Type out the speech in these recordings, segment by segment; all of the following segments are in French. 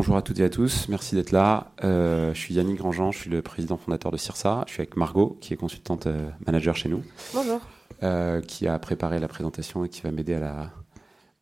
bonjour à toutes et à tous, merci d'être là. Euh, je suis Yannick Grandjean, je suis le président fondateur de CIRSA. Je suis avec Margot, qui est consultante euh, manager chez nous. Bonjour. Euh, qui a préparé la présentation et qui va m'aider à la,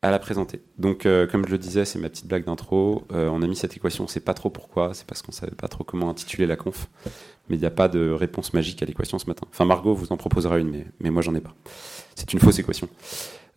à la présenter. Donc, comme je le disais, c'est ma petite blague d'intro. on a mis cette équation, on ne sait pas trop pourquoi, c'est parce qu'on ne savait pas trop comment intituler la conf. Mais il n'y a pas de réponse magique à l'équation ce matin. Enfin, Margot vous en proposera une, mais, mais moi, j'en ai pas. C'est une fausse équation.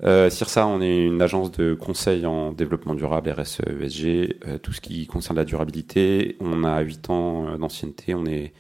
Euh, CIRSA, on est une agence de conseil en développement durable, RSE, ESG, euh, tout ce qui concerne la durabilité. On a 8 ans euh, d'ancienneté, on est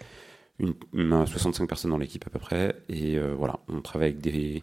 une, 65 personnes dans l'équipe à peu près. Et euh, voilà, on travaille avec des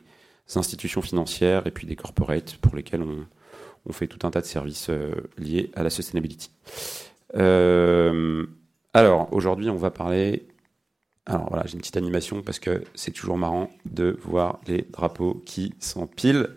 institutions financières et puis des corporates pour lesquels on, on fait tout un tas de services liés à la sustainability. alors, aujourd'hui, on va parler alors voilà, j'ai une petite animation parce que c'est toujours marrant de voir les drapeaux qui s'empilent.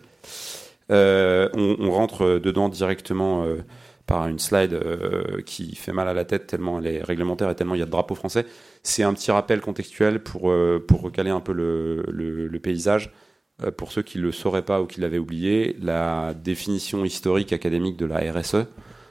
Euh, on, rentre dedans directement euh, par une slide euh, qui fait mal à la tête tellement elle est réglementaire et tellement il y a de drapeaux français. C'est un petit rappel contextuel pour, pour recaler un peu le, le, paysage. pour ceux qui ne le sauraient pas ou qui l'avaient oublié, la définition historique académique de la RSE,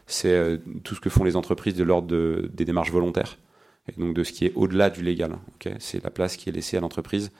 c'est tout ce que font les entreprises de l'ordre des démarches volontaires, et donc de ce qui est au-delà du légal. c'est la place qui est laissée à l'entreprise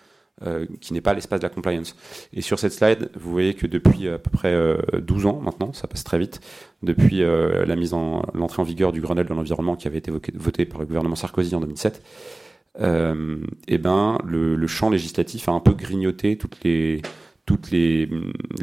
euh, qui n'est pas l'espace de la compliance. Et sur cette slide, vous voyez que depuis à peu près 12 euh, ans maintenant, ça passe très vite, depuis euh, la mise en l'entrée en vigueur du Grenelle de l'environnement qui avait été voté par le gouvernement Sarkozy en 2007, euh, et eh ben le, le, champ législatif a un peu grignoté toutes les toutes les,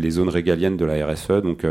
zones régaliennes de la RSE, donc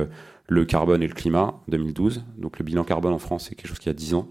le carbone et le climat 2012. Donc le bilan carbone en France, c'est quelque chose qui a 10 ans.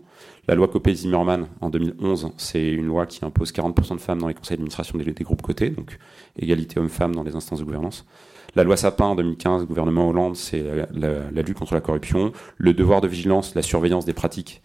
La loi Copé-Zimmermann en 2011, c'est une loi qui impose 40% de femmes dans les conseils d'administration des, groupes cotés, donc égalité hommes-femmes dans les instances de gouvernance. La loi Sapin en 2015, gouvernement Hollande, c'est la, lutte contre la corruption. Le devoir de vigilance, la surveillance des pratiques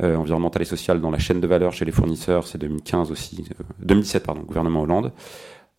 euh, environnementales et sociales dans la chaîne de valeur chez les fournisseurs, c'est 2015 aussi, 2017 euh, pardon, gouvernement Hollande.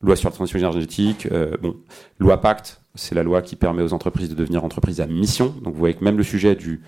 Loi sur la transition énergétique, euh, bon, loi Pacte, c'est la loi qui permet aux entreprises de devenir entreprises à mission. Donc vous voyez que même le sujet du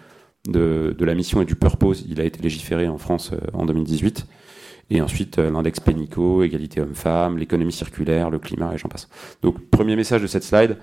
de, la mission et du purpose, il a été légiféré en France euh, en 2018. Et ensuite, euh, l'index Pénico, égalité homme-femme, l'économie circulaire, le climat, et j'en passe. Donc, premier message de cette slide,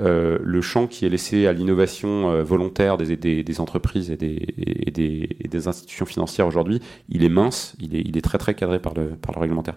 euh, le champ qui est laissé à l'innovation volontaire des, entreprises et des, institutions financières aujourd'hui, il est mince, il est, très très cadré par le, réglementaire.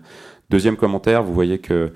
Deuxième commentaire, vous voyez que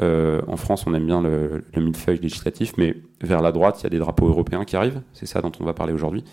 en France, on aime bien le, le millefeuille législatif, mais vers la droite, il y a des drapeaux européens qui arrivent. C'est ça dont on va parler aujourd'hui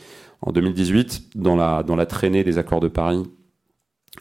en 2018 dans la, dans la traînée des accords de Paris.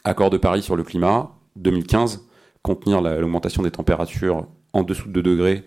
Accord de Paris sur le climat, 2015, contenir l'augmentation des températures en dessous de 2 degrés,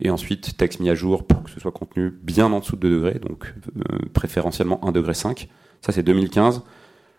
et ensuite texte mis à jour pour que ce soit contenu bien en dessous de 2 degrés, donc euh, préférentiellement 1 degré 5. Ça c'est 2015.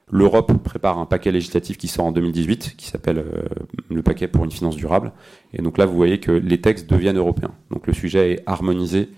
L'Europe prépare un paquet législatif qui sort en 2018, qui s'appelle euh, le paquet pour une finance durable. Et donc là, vous voyez que les textes deviennent européens. Donc le sujet est harmonisé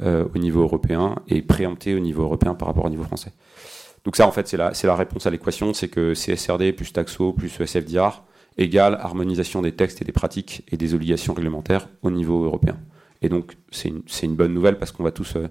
euh, au niveau européen et préempté au niveau européen par rapport au niveau français. Donc ça, en fait, c'est la, c'est la réponse à l'équation, c'est que CSRD plus Taxo plus ESFDR égale harmonisation des textes et des pratiques et des obligations réglementaires au niveau européen. Et donc, c'est une, bonne nouvelle parce qu'on va tous euh,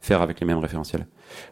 faire avec les mêmes référentiels.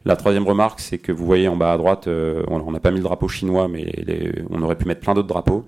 La troisième remarque, c'est que vous voyez en bas à droite, euh, on n'a pas mis le drapeau chinois, mais on aurait pu mettre plein d'autres drapeaux.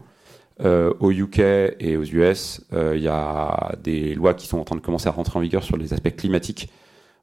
Euh, au UK et aux US, il y a des lois qui sont en train de commencer à rentrer en vigueur sur les aspects climatiques.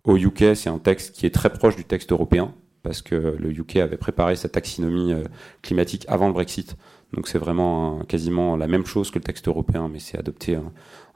Au UK, c'est un texte qui est très proche du texte européen, parce que le UK avait préparé sa taxinomie climatique avant le Brexit. Donc c'est vraiment quasiment la même chose que le texte européen, mais c'est adopté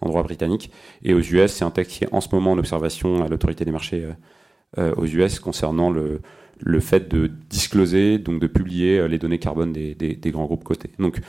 en droit britannique. Et aux US, c'est un texte qui est en ce moment en observation à l'autorité des marchés aux US concernant le, le fait de discloser, donc de publier les données carbone des, des, grands groupes cotés. Donc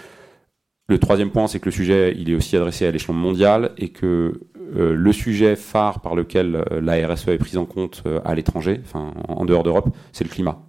le troisième point, c'est que le sujet, il est aussi adressé à l'échelon mondial et que euh, le sujet phare par lequel euh, la RSE est prise en compte euh, à l'étranger, en, dehors d'Europe, c'est le climat.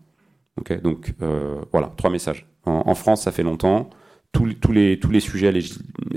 Okay Donc voilà, trois messages. En, France, ça fait longtemps. Tous, tous, les, tous les sujets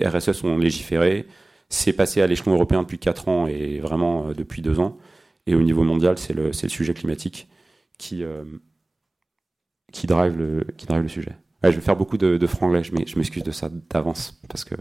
RSE sont légiférés. C'est passé à l'échelon européen depuis quatre ans et vraiment depuis deux ans. Et au niveau mondial, c'est le, le sujet climatique qui, qui, drive le, qui drive le sujet je vais faire beaucoup de, de franglais, je m'excuse de ça d'avance parce que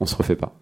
on se refait pas.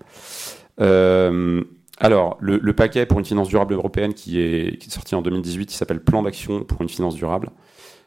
Euh, alors, le, paquet pour une finance durable européenne qui est, sorti en 2018, il s'appelle Plan d'action pour une finance durable.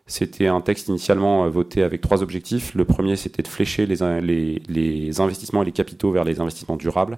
C'était un texte initialement euh, voté avec trois objectifs. Le premier, c'était de flécher les, investissements et les capitaux vers les investissements durables.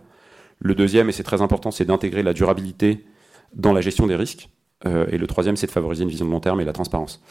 Le deuxième, et c'est très important, c'est d'intégrer la durabilité dans la gestion des risques. et le troisième, c'est de favoriser une vision de long terme et la transparence.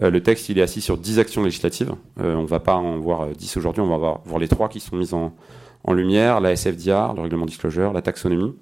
le texte, il est assis sur 10 actions législatives. on ne va pas en voir 10 aujourd'hui, on va voir, les trois qui sont mises en, lumière, la SFDR, le règlement disclosure, la taxonomie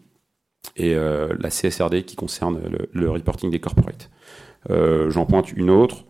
et la CSRD qui concerne le reporting des corporates. J'en pointe une autre,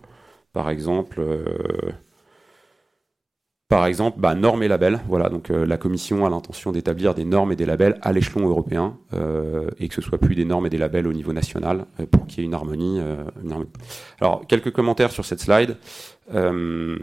par exemple par exemple, bah, normes et labels. Voilà, donc euh, la Commission a l'intention d'établir des normes et des labels à l'échelon européen euh, et que ce soit plus des normes et des labels au niveau national euh, pour qu'il y ait une harmonie, Alors, quelques commentaires sur cette slide. vous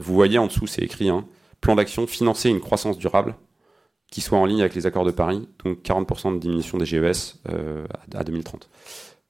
voyez en dessous, c'est écrit hein, plan d'action financer une croissance durable qui soit en ligne avec les accords de Paris, donc 40% de diminution des GES à 2030.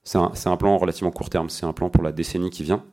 C'est un, plan relativement court terme, c'est un plan pour la décennie qui vient.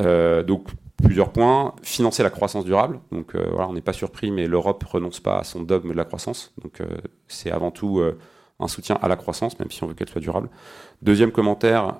Donc plusieurs points. Financer la croissance durable. Donc euh, voilà, on n'est pas surpris, mais l'Europe renonce pas à son dogme de la croissance. Donc euh, c'est avant tout euh, un soutien à la croissance, même si on veut qu'elle soit durable. Deuxième commentaire,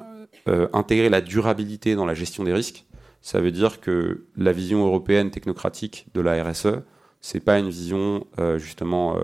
intégrer la durabilité dans la gestion des risques. Ça veut dire que la vision européenne technocratique de la RSE, c'est pas une vision justement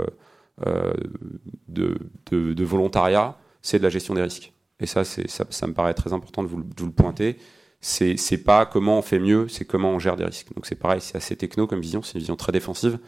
de, de, volontariat, c'est de la gestion des risques. Et ça, ça, me paraît très important de vous le pointer c'est pas comment on fait mieux, c'est comment on gère des risques. Donc c'est pareil, c'est assez techno comme vision, c'est une vision très défensive,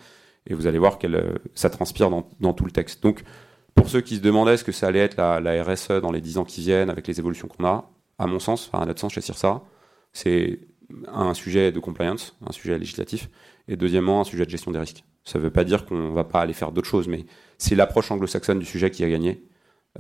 et vous allez voir que euh, ça transpire dans, tout le texte. Donc pour ceux qui se demandaient ce que ça allait être la, RSE dans les 10 ans qui viennent, avec les évolutions qu'on a, à mon sens, enfin à notre sens chez ça, c'est un sujet de compliance, un sujet législatif, et deuxièmement un sujet de gestion des risques. Ça ne veut pas dire qu'on ne va pas aller faire d'autres choses, mais c'est l'approche anglo-saxonne du sujet qui a gagné,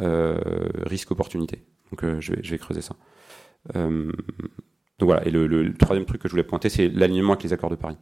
euh, risque-opportunité. Donc euh, je, vais, creuser ça. Euh, donc voilà, et le, troisième truc que je voulais pointer, c'est l'alignement avec les accords de Paris.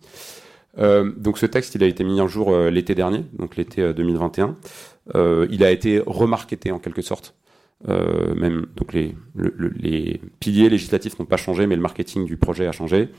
Euh, donc ce texte, il a été mis en jour euh, l'été dernier, donc l'été 2021. il a été remarketé en quelque sorte. même donc les, piliers législatifs n'ont pas changé, mais le marketing du projet a changé,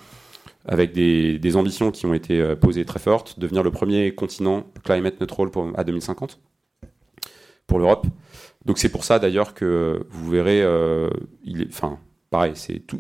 avec des, ambitions qui ont été posées très fortes, devenir le premier continent climate neutral à 2050 pour l'Europe. Donc c'est pour ça d'ailleurs que vous verrez, pareil.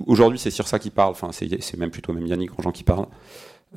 Aujourd'hui, c'est sur ça qui parle. Enfin, c'est même plutôt même Yannick Grandjean qui parle.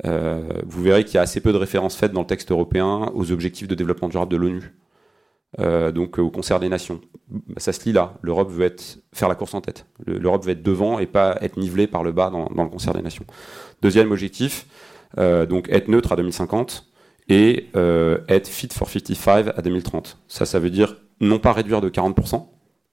Euh, vous verrez qu'il y a assez peu de références faites dans le texte européen aux objectifs de développement durable de l'ONU. Euh, donc au concert des nations. Ça se lit là. L'Europe veut être faire la course en tête. L'Europe veut être devant et pas être nivelée par le bas dans, le concert des nations. Deuxième objectif, euh, donc être neutre à 2050 et être fit for 55 à 2030. Ça, ça veut dire non pas réduire de 40%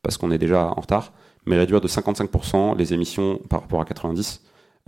parce qu'on est déjà en retard, mais réduire de 55% les émissions par rapport à 90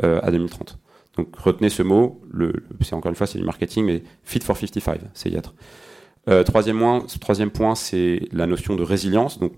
euh, à 2030. Donc retenez ce mot, c'est encore une fois c'est du marketing, mais fit for 55, c'est y être. Euh, troisième, point, troisième point, c'est la notion de résilience. Donc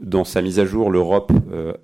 dans sa mise à jour, l'Europe euh,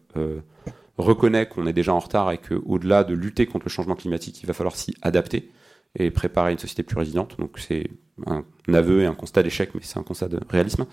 reconnaît qu'on est déjà en retard et qu'au-delà de lutter contre le changement climatique, il va falloir s'y adapter et préparer une société plus résiliente. Donc c'est un aveu et un constat d'échec, mais c'est un constat de réalisme.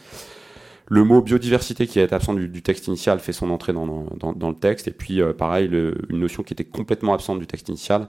Le mot biodiversité qui est absent du, texte initial fait son entrée dans, le texte. Et puis, euh, pareil, une notion qui était complètement absente du texte initial,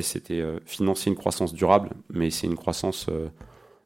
c'était euh, financer une croissance durable, mais c'est une croissance euh,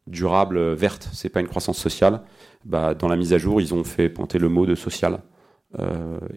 durable verte, c'est pas une croissance sociale. Bah, dans la mise à jour, ils ont fait pointer le mot de social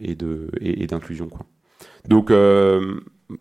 et d'inclusion. Donc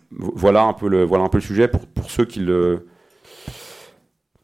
voilà un peu le voilà un peu le sujet pour, pour ceux qui le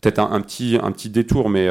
peut-être un, petit un petit détour, mais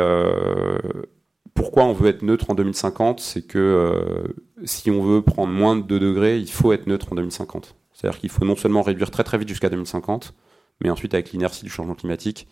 pourquoi on veut être neutre en 2050 C'est que euh, si on veut prendre moins de 2 degrés, il faut être neutre en 2050. C'est-à-dire qu'il faut non seulement réduire très très vite jusqu'à 2050, mais ensuite avec l'inertie du changement climatique,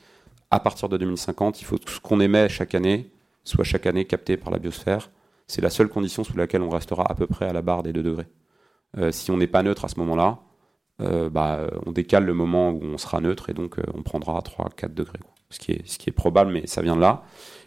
à partir de 2050, il faut que ce qu'on émet chaque année soit chaque année capté par la biosphère. C'est la seule condition sous laquelle on restera à peu près à la barre des 2 degrés. Euh, si on n'est pas neutre à ce moment-là, euh, bah, on décale le moment où on sera neutre et donc on prendra 3-4 degrés. Ce, qui est, ce qui est probable, mais ça vient de là.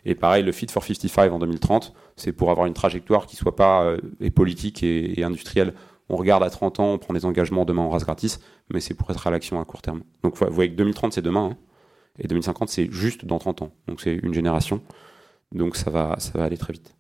Et pareil, le Fit for 55 en 2030, c'est pour avoir une trajectoire qui soit pas euh, politique et, industrielle. On regarde à 30 ans, on prend des engagements, demain on rase gratis, mais c'est pour être à l'action à court terme. Donc vous voyez que 2030 c'est demain, hein, et 2050 c'est juste dans 30 ans. Donc c'est une génération. Donc ça va, ça va aller très vite.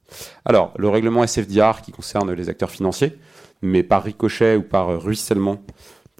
Alors, le règlement SFDR qui concerne les acteurs financiers, mais par ricochet ou par ruissellement,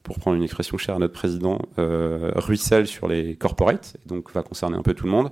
pour prendre une expression chère à notre président, euh, ruisselle sur les corporates, et donc va concerner un peu tout le monde.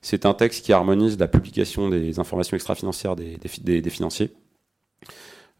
C'est un texte qui harmonise la publication des informations extra-financières des, des, financiers.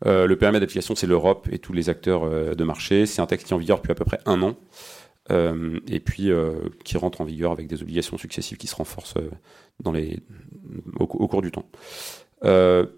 Euh, le périmètre d'application, c'est l'Europe et tous les acteurs euh, de marché. C'est un texte qui est en vigueur depuis à peu près un an. Euh, et puis qui rentre en vigueur avec des obligations successives qui se renforcent dans les, au, cours du temps.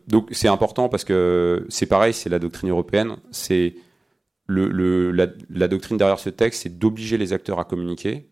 donc c'est important parce que c'est pareil, c'est la doctrine européenne, c'est le, la, doctrine derrière ce texte, c'est d'obliger les acteurs à communiquer,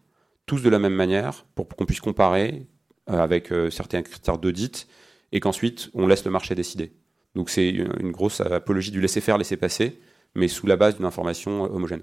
tous de la même manière, pour qu'on puisse comparer avec certains critères d'audit, et qu'ensuite on laisse le marché décider. Donc c'est une grosse apologie du laisser faire, laisser passer, mais sous la base d'une information euh, homogène.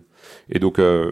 Et donc, euh,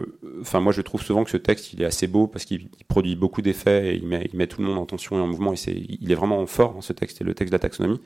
moi je trouve souvent que ce texte il est assez beau parce qu'il produit beaucoup d'effets et il met, tout le monde en tension et en mouvement. Et c'est, il est vraiment fort ce texte, et le texte de la taxonomie.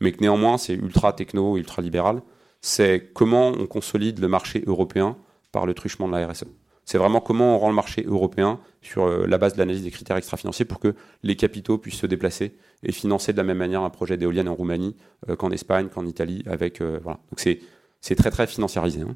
Mais que néanmoins c'est ultra techno, ultra libéral. C'est comment on consolide le marché européen par le truchement de la RSE. C'est vraiment comment on rend le marché européen sur euh, la base de l'analyse des critères extra-financiers pour que les capitaux puissent se déplacer et financer de la même manière un projet d'éolienne en Roumanie euh, qu'en Espagne, qu'en Italie. Avec, euh, voilà. Donc c'est, très très financiarisé. Hein.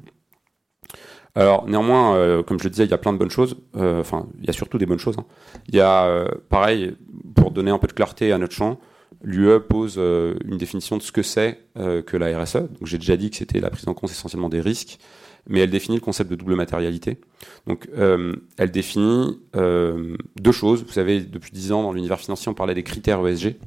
Alors néanmoins, comme je le disais, il y a plein de bonnes choses. Enfin, il y a surtout des bonnes choses. Hein. Il y a, pareil, pour donner un peu de clarté à notre champ, l'UE pose une définition de ce que c'est que la RSE. Donc j'ai déjà dit que c'était la prise en compte essentiellement des risques mais elle définit le concept de double matérialité. Donc, euh, elle définit euh, deux choses. Vous savez, depuis dix ans, dans l'univers financier, on parlait des critères ESG.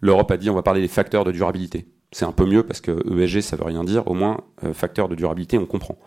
L'Europe a dit on va parler des facteurs de durabilité. C'est un peu mieux parce que ESG, ça veut rien dire. Au moins, euh, facteurs de durabilité, on comprend.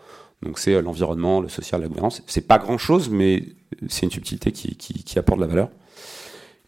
Donc, c'est l'environnement, le social, la gouvernance. C'est pas grand chose, mais c'est une subtilité qui, apporte de la valeur.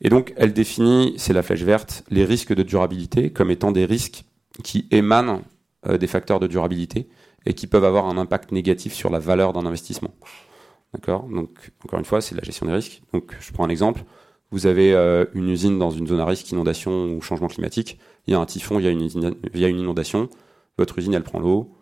Et donc, elle définit, c'est la flèche verte, les risques de durabilité comme étant des risques qui émanent des facteurs de durabilité et qui peuvent avoir un impact négatif sur la valeur d'un investissement. D'accord? Donc, encore une fois, c'est la gestion des risques. Donc, je prends un exemple. Vous avez euh, une usine dans une zone à risque, inondation ou changement climatique. Il y a un typhon, il y a une inondation. Votre usine, elle prend l'eau.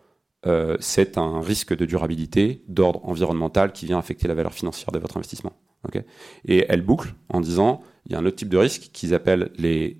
Euh, c'est un risque de durabilité d'ordre environnemental qui vient affecter la valeur financière de votre investissement. Okay et elle boucle en disant il y a un autre type de risque qu'ils appellent les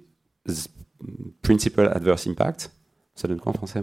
Principal Adverse Impact. Ça donne quoi en français?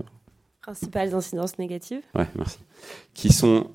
Principales incidences négatives. Ouais, merci. Qui sont,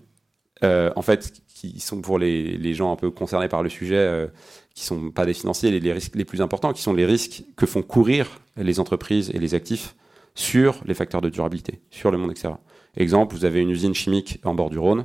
euh, en fait, qui sont pour les, les, gens un peu concernés par le sujet, euh, qui sont pas des financiers, les, risques les plus importants, qui sont les risques que font courir les entreprises et les actifs sur les facteurs de durabilité, sur le monde extérieur. Exemple, vous avez une usine chimique en bord du Rhône,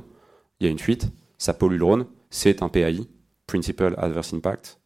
il y a une fuite, ça pollue le Rhône, c'est un PAI, Principal Adverse Impact,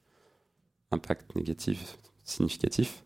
impact négatif significatif.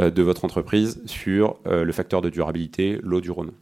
Euh, de votre entreprise sur euh, le facteur de durabilité, l'eau du Rhône.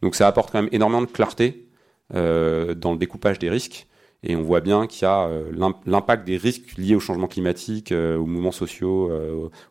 Donc ça apporte quand même énormément de clarté euh, dans le découpage des risques. Et on voit bien qu'il y a l'impact des risques liés au changement climatique, aux mouvements sociaux,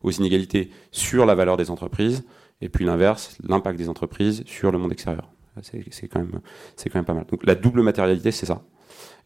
aux inégalités sur la valeur des entreprises, et puis l'inverse, l'impact des entreprises sur le monde extérieur. C'est quand, quand même pas mal. Donc la double matérialité, c'est ça.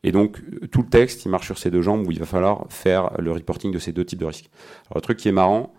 Et donc tout le texte, il marche sur ces deux jambes où il va falloir faire le reporting de ces deux types de risques. Alors le truc qui est marrant,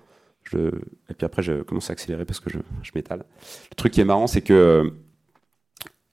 et puis après, je commence à accélérer parce que je, m'étale. Le truc qui est marrant, c'est que euh,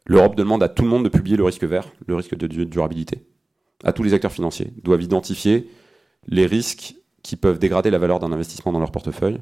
l'Europe demande à tout le monde de publier le risque vert, le risque de durabilité. À tous les acteurs financiers doivent identifier les risques qui peuvent dégrader la valeur d'un investissement dans leur portefeuille,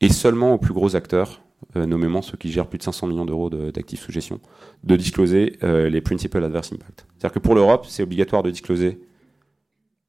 et seulement aux plus gros acteurs, euh, nommément ceux qui gèrent plus de 500 millions d'euros d'actifs sous gestion, de discloser euh, les Principal Adverse Impact. C'est-à-dire que pour l'Europe, c'est obligatoire de discloser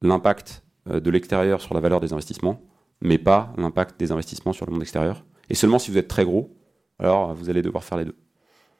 l'impact de l'extérieur sur la valeur des investissements, mais pas l'impact des investissements sur le monde extérieur. Et seulement si vous êtes très gros, alors vous allez devoir faire les deux.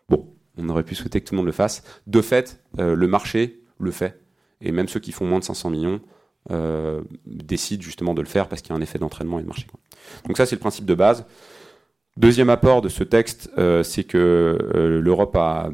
Bon, on aurait pu souhaiter que tout le monde le fasse. De fait, euh, le marché le fait. Et même ceux qui font moins de 500 millions euh, décident justement de le faire parce qu'il y a un effet d'entraînement et de marché. Donc ça, c'est le principe de base. Deuxième apport de ce texte, euh, c'est que l'Europe a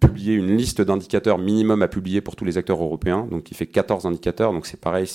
publié une liste d'indicateurs minimum à publier pour tous les acteurs européens. Donc il fait 14 indicateurs. Donc c'est pareil,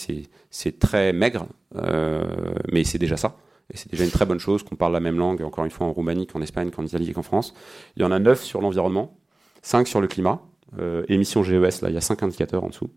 c'est très maigre. Euh, mais c'est déjà ça. Et c'est déjà une très bonne chose qu'on parle la même langue, encore une fois, en Roumanie qu'en Espagne, qu'en Italie et qu'en France. Il y en a 9 sur l'environnement, 5 sur le climat, euh, émissions GES, là, il y a 5 indicateurs en dessous.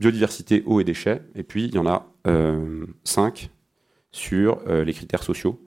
Biodiversité, eau et déchets. Et puis, il y en a euh, 5 sur euh, les critères sociaux.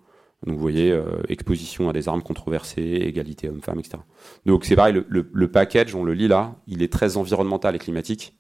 Donc, vous voyez, euh, exposition à des armes controversées, égalité homme-femme, etc. Donc, c'est pareil, le, package, on le lit là, il est très environnemental et climatique.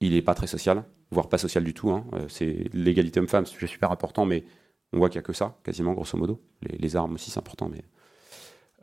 Il n'est pas très social voire pas social du tout. Hein. Euh, c'est l'égalité homme-femme, c'est super important, mais on voit qu'il n'y a que ça, quasiment, grosso modo. Les, armes aussi, c'est important. Mais...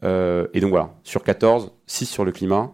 Euh, et donc voilà, sur 14, 6 sur le climat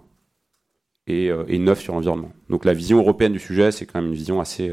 et, et 9 sur l'environnement. Donc la vision européenne du sujet, c'est quand même une vision assez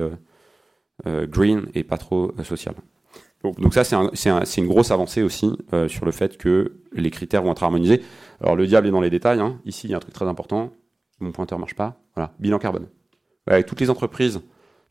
green et pas trop sociale. Donc, ça, c'est un, une grosse avancée aussi sur le fait que les critères vont être harmonisés. Alors le diable est dans les détails. Hein. Ici, il y a un truc très important. Mon pointeur marche pas. Voilà, bilan carbone. Avec toutes les entreprises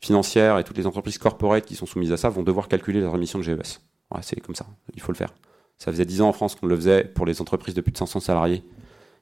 financières et toutes les entreprises corporate qui sont soumises à ça vont devoir calculer leurs émissions de GES. c'est comme ça, il faut le faire. Ça faisait 10 ans en France qu'on le faisait pour les entreprises de plus de 500 salariés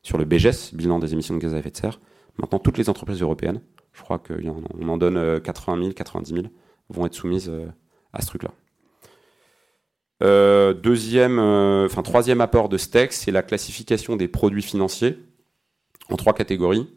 sur le BGS, bilan des émissions de gaz à effet de serre. Maintenant, toutes les entreprises européennes, je crois qu'on en donne 80 000, 90 000, vont être soumises euh, à ce truc-là. Euh, deuxième, euh, enfin troisième apport de texte, c'est la classification des produits financiers en trois catégories.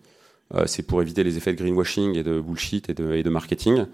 c'est pour éviter les effets de greenwashing et de bullshit et de, marketing.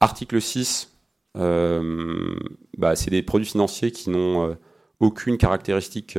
Article 6, bah, c'est des produits financiers qui n'ont aucune caractéristique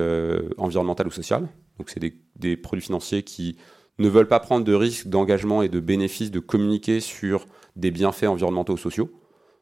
environnementale ou sociale. Donc c'est des, produits financiers qui ne veulent pas prendre de risques d'engagement et de bénéfices de communiquer sur des bienfaits environnementaux ou sociaux.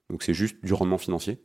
Donc c'est juste du rendement financier.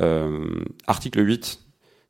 Euh, article 8,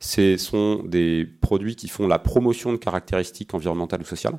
ce sont des produits qui font la promotion de caractéristiques environnementales ou sociales.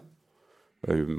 Euh,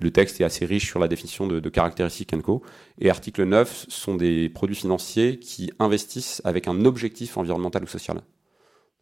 Le texte est assez riche sur la définition de, caractéristiques co. Et article 9 sont des produits financiers qui investissent avec un objectif environnemental ou social.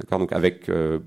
D'accord? Donc avec euh,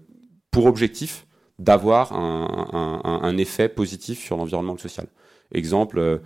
pour objectif d'avoir un, effet positif sur l'environnement social. Exemple, euh,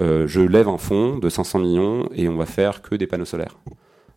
euh, je lève un fonds de 500 millions et on va faire que des panneaux solaires.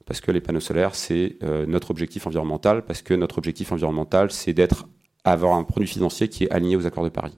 Parce que les panneaux solaires, c'est euh, notre objectif environnemental, parce que notre objectif environnemental, c'est d'être avoir un produit financier qui est aligné aux accords de Paris.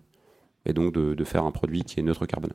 Et donc de, faire un produit qui est neutre carbone.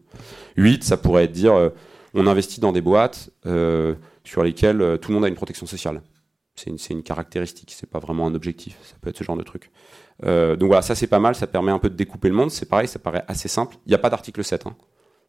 8, ça pourrait être dire, on investit dans des boîtes sur lesquelles tout le monde a une protection sociale. C'est une, une, caractéristique, c'est pas vraiment un objectif. Ça peut être ce genre de truc. Euh, donc voilà, ça c'est pas mal, ça permet un peu de découper le monde. C'est pareil, ça paraît assez simple. Il n'y a pas d'article 7. Hein.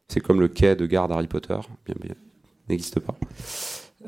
C'est comme le quai de garde Harry Potter. Bien, bien, n'existe pas.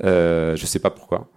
Euh, je sais pas pourquoi.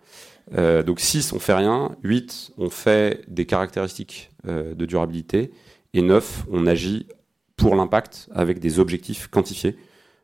Euh, donc 6, on fait rien. 8, on fait des caractéristiques euh, de durabilité. Et 9, on agit pour l'impact avec des objectifs quantifiés.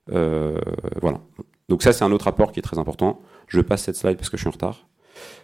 Voilà. Donc ça, c'est un autre apport qui est très important. Je passe cette slide parce que je suis en retard.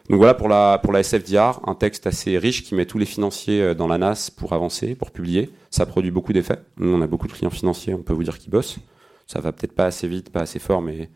Donc voilà pour la, pour la SFDR, un texte assez riche qui met tous les financiers dans la NAS pour avancer, pour publier. Ça produit beaucoup d'effets. Nous, on a beaucoup de clients financiers, on peut vous dire qu'ils bossent. Ça va peut-être pas assez vite, pas assez fort, mais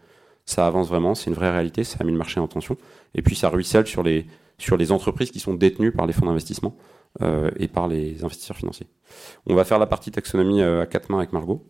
ça avance vraiment. C'est une vraie réalité, ça a mis le marché en tension. Et puis ça ruisselle sur les, sur les entreprises qui sont détenues par les fonds d'investissement euh, et par les investisseurs financiers. On va faire la partie taxonomie euh, à quatre mains avec Margot.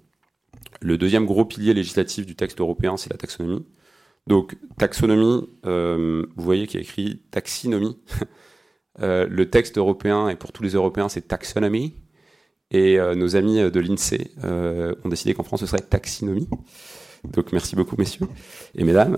Le deuxième gros pilier législatif du texte européen, c'est la taxonomie. Donc, taxonomie, euh, vous voyez qu'il y a écrit taxinomie. Le texte européen, et pour tous les Européens, c'est taxonomie. Et nos amis de l'INSEE ont décidé qu'en France, ce serait taxinomie. Donc, merci beaucoup, messieurs et mesdames.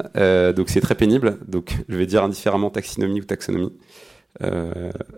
donc, c'est très pénible. Donc, je vais dire indifféremment taxinomie ou taxonomie.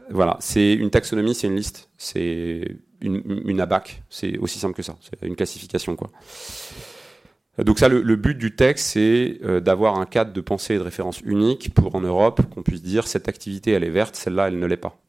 voilà, c'est une taxonomie, c'est une liste, c'est une, une ABAC. C'est aussi simple que ça. C'est une classification, quoi. Donc ça, le, but du texte, c'est euh, d'avoir un cadre de pensée et de référence unique pour en Europe qu'on puisse dire cette activité, elle est verte, celle-là, elle ne l'est pas.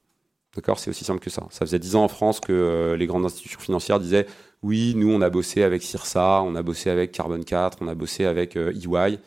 D'accord? C'est aussi simple que ça. Ça faisait dix ans en France que euh, les grandes institutions financières disaient oui, nous, on a bossé avec CIRSA, on a bossé avec Carbon 4, on a bossé avec euh, EY,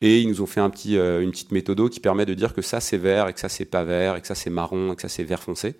et ils nous ont fait petit, une petite méthode qui permet de dire que ça, c'est vert, et que ça, c'est pas vert, et que ça, c'est marron, et que ça, c'est vert foncé.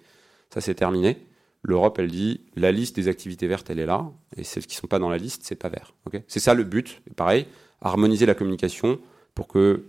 Ça, c'est terminé l'Europe, elle dit la liste des activités vertes, elle est là, et celles qui ne sont pas dans la liste, c'est pas vert. c'est ça le but. pareil, harmoniser la communication pour que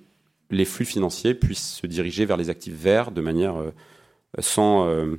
les flux financiers puissent se diriger vers les actifs verts de manière euh, sans, euh,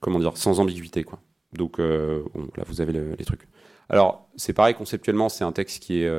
comment dire, sans ambiguïté. Quoi. Donc euh, là, vous avez les trucs. Alors, c'est pareil, conceptuellement, c'est un texte qui est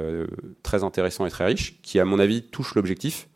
très intéressant et très riche, qui, à mon avis, touche l'objectif,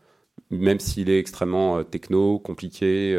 même s'il est extrêmement techno, compliqué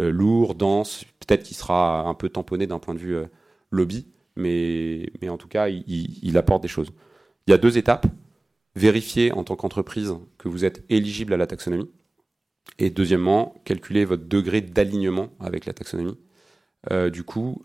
euh, lourd, dense, peut-être qu'il sera un peu tamponné d'un point de vue euh, lobby, mais, mais en tout cas, il, apporte des choses. Il y a deux étapes. Vérifier en tant qu'entreprise que vous êtes éligible à la taxonomie. Et deuxièmement, calculer votre degré d'alignement avec la taxonomie. Euh, du coup,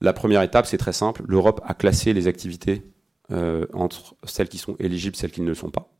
la première étape, c'est très simple. L'Europe a classé les activités entre celles qui sont éligibles et celles qui ne le sont pas.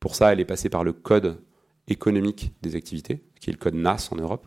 Pour ça, elle est passée par le code économique des activités, qui est le code NAS en Europe.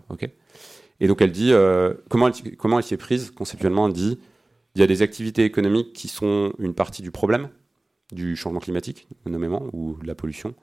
et donc elle dit, euh, comment, elle, comment s'y prise? Conceptuellement Elle dit, il y a des activités économiques qui sont une partie du problème du changement climatique, nommément, ou de la pollution.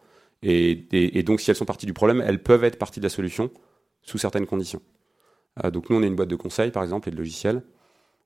Et, et, donc si elles sont partie du problème, elles peuvent être partie de la solution sous certaines conditions. Euh, donc nous, on est une boîte de conseil, par exemple, et de logiciels.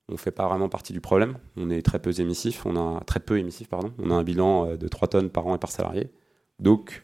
On ne fait pas vraiment partie du problème. On est très peu émissif. On a très peu émissif, pardon. On a un bilan euh, de 3 tonnes par an et par salarié. Donc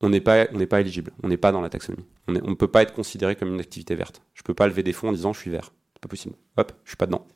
on n'est pas, pas éligible, on n'est pas dans la taxonomie. On ne peut pas être considéré comme une activité verte. Je ne peux pas lever des fonds en disant je suis vert. C'est pas possible. Hop, je suis pas dedans.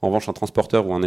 En revanche, un transporteur ou un,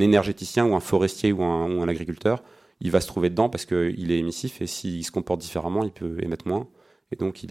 énergéticien ou un forestier ou un, agriculteur, il va se trouver dedans parce qu'il est émissif et s'il se comporte différemment, il peut émettre moins. Et donc,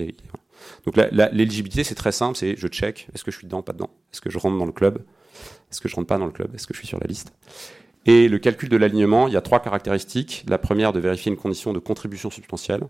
l'éligibilité, c'est très simple c'est je check est-ce que je suis dedans, pas dedans? Est-ce que je rentre dans le club? Est-ce que je rentre pas dans le club? Est-ce que je suis sur la liste? Et le calcul de l'alignement, il y a trois caractéristiques. La première, de vérifier une condition de contribution substantielle.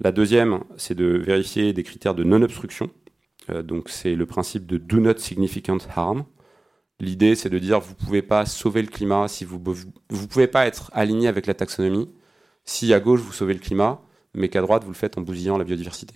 La deuxième, c'est de vérifier des critères de non-obstruction. Euh, donc, c'est le principe de do not significant harm. L'idée, c'est de dire vous pouvez pas sauver le climat si vous vous pouvez pas être aligné avec la taxonomie si à gauche vous sauvez le climat, mais qu'à droite vous le faites en bousillant la biodiversité.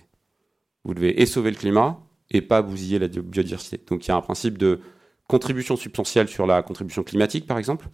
Vous devez et sauver le climat et pas bousiller la biodiversité. Donc il y a un principe de contribution substantielle sur la contribution climatique, par exemple,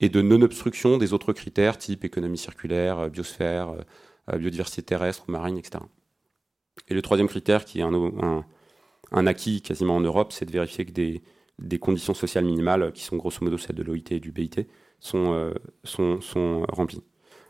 et de non-obstruction des autres critères type économie circulaire, euh, biosphère, euh, biodiversité terrestre, marine, etc. Et le troisième critère, qui est un, acquis quasiment en Europe, c'est de vérifier que des, conditions sociales minimales, qui sont grosso modo celles de l'OIT et du BIT, sont, euh, sont, sont, remplies.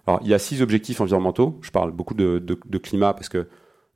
Alors, il y a six objectifs environnementaux. Je parle beaucoup de, climat parce que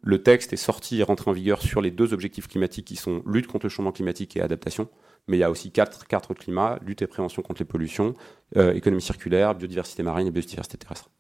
le texte est sorti et rentré en vigueur sur les deux objectifs climatiques qui sont lutte contre le changement climatique et adaptation. Mais il y a aussi quatre, quatre climats, lutte et prévention contre les pollutions, euh, économie circulaire, biodiversité marine et biodiversité terrestre.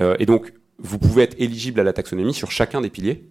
Euh, et donc, vous pouvez être éligible à la taxonomie sur chacun des piliers.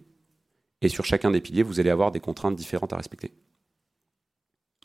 Et sur chacun des piliers, vous allez avoir des contraintes différentes à respecter.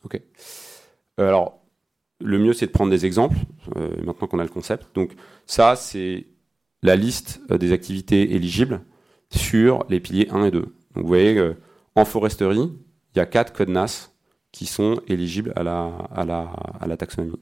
Ok. Euh, alors, le mieux, c'est de prendre des exemples, euh, maintenant qu'on a le concept. Donc, ça, c'est la liste euh, des activités éligibles sur les piliers 1 et 2. Donc, vous voyez, en foresterie, il y a 4 codes NAS qui sont éligibles à la, taxonomie.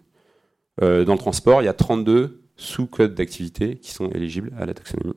dans le transport, il y a 32 sous-codes d'activité qui sont éligibles à la taxonomie.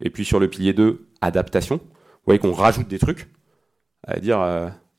Et puis sur le pilier 2, adaptation, vous voyez qu'on rajoute des trucs, à dire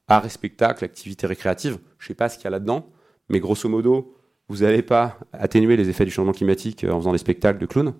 art et spectacle, activité récréative. Je ne sais pas ce qu'il y a là-dedans, mais grosso modo, vous n'allez pas atténuer les effets du changement climatique en faisant des spectacles de clowns,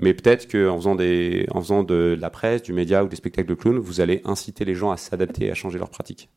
mais peut-être qu'en faisant, des, en faisant de la presse, du média ou des spectacles de clowns, vous allez inciter les gens à s'adapter et à changer leurs pratiques.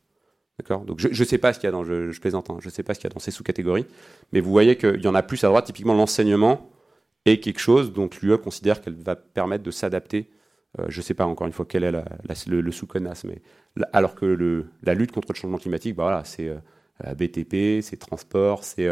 D'accord? Donc je ne sais pas ce qu'il y a dans, je, plaisante, hein, sais pas ce qu'il y a dans ces sous-catégories, mais vous voyez qu'il y en a plus à droite, typiquement l'enseignement est quelque chose dont l'UE considère qu'elle va permettre de s'adapter. Euh, je ne sais pas encore une fois quel est le, sous-CONAS, mais alors que la lutte contre le changement climatique, bah voilà, c'est euh, BTP, c'est transport, c'est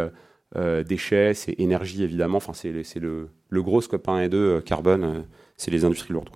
euh, déchets, c'est énergie évidemment. Enfin, c'est le, gros scope 1 et 2 carbone, c'est les industries lourdes.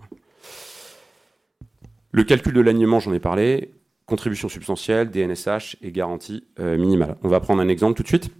Le calcul de l'alignement, j'en ai parlé. Contribution substantielle, DNSH et garantie minimale. On va prendre un exemple tout de suite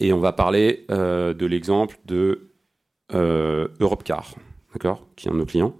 et on va parler de l'exemple de Europcar, d'accord, qui est un de nos clients.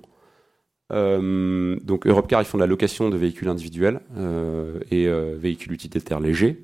Euh, donc Europcar, ils font de la location de véhicules individuels euh, et euh, véhicules utilitaires légers.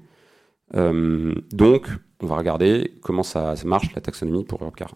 Donc, on va regarder comment ça, marche la taxonomie pour Europcar.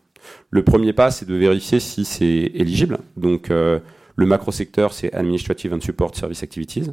Le premier pas, c'est de vérifier si c'est éligible. Donc, le macro secteur, c'est Administrative and Support Service Activities.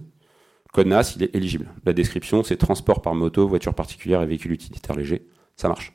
Code NAS, il est éligible. La description, c'est transport par moto, voiture particulière et véhicule utilitaire léger. Ça marche.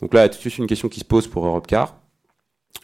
donc là, suite une question qui se pose pour Europcar.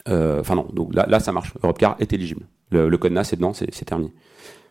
Euh, enfin non, donc là, ça marche. Europcar est éligible. Le, code NAS est dedans, c'est terminé.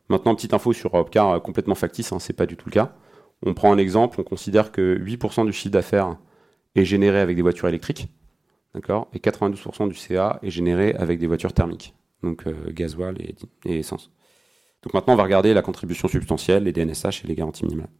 Maintenant, petite info sur Europcar euh, complètement factice, hein, c'est pas du tout le cas. On prend un exemple, on considère que 8% du chiffre d'affaires est généré avec des voitures électriques, d'accord, et 92% du CA est généré avec des voitures thermiques, donc euh, gasoil et, essence. Donc maintenant, on va regarder la contribution substantielle, les DNSH et les garanties minimales.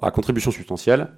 la contribution substantielle,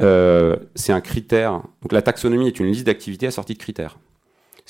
c'est un critère. Donc la taxonomie est une liste d'activités assortie de critères.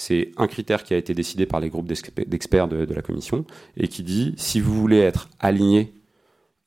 C'est un critère qui a été décidé par les groupes d'experts de, la commission et qui dit si vous voulez être aligné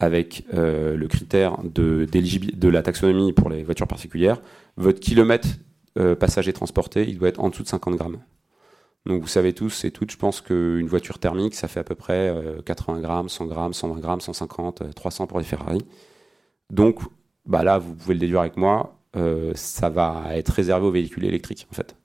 avec euh, le critère de, de la taxonomie pour les voitures particulières, votre kilomètre euh, passager transporté, il doit être en dessous de 50 grammes. Donc vous savez tous et toutes, je pense qu'une voiture thermique, ça fait à peu près 80 euh, grammes, 100 grammes, 120 grammes, 150, 300 pour les Ferrari. Donc bah là, vous pouvez le déduire avec moi, ça va être réservé aux véhicules électriques en fait.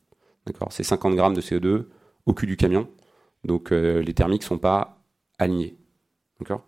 D'accord? C'est 50 grammes de CO2 au cul du camion. Donc les thermiques ne sont pas alignés. D'accord?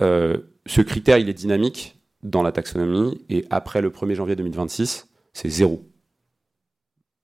Ce critère, il est dynamique dans la taxonomie et après le 1er janvier 2026, c'est zéro.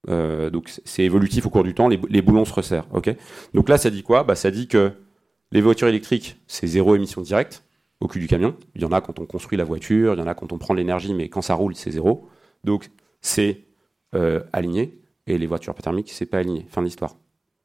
Euh, donc c'est évolutif au cours du temps, les, boulons se resserrent. ok? Donc là, ça dit quoi? Bah, Ça dit que les voitures électriques, c'est zéro émission directe au cul du camion. Il y en a quand on construit la voiture, il y en a quand on prend l'énergie, mais quand ça roule, c'est zéro. Donc c'est aligné et les voitures thermiques, c'est pas aligné. Fin de l'histoire.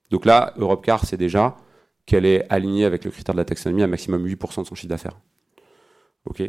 Donc là, Europcar, c'est déjà qu'elle est alignée avec le critère de la taxonomie à maximum 8% de son chiffre d'affaires. Ok.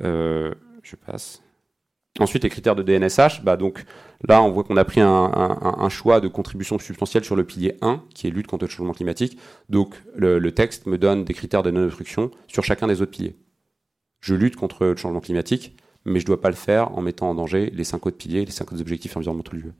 je passe. Ensuite, les critères de DNSH, bah donc là, on voit qu'on a pris un, choix de contribution substantielle sur le pilier 1, qui est lutte contre le changement climatique. Donc, le, texte me donne des critères de non-obstruction sur chacun des autres piliers. Je lutte contre le changement climatique, mais je ne dois pas le faire en mettant en danger les cinq autres piliers, les cinq autres objectifs environnementaux du jeu.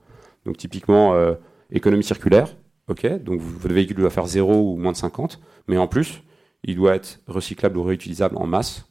Donc, typiquement, euh, économie circulaire, ok, donc votre véhicule doit faire 0 ou moins de 50, mais en plus, il doit être recyclable ou réutilisable en masse,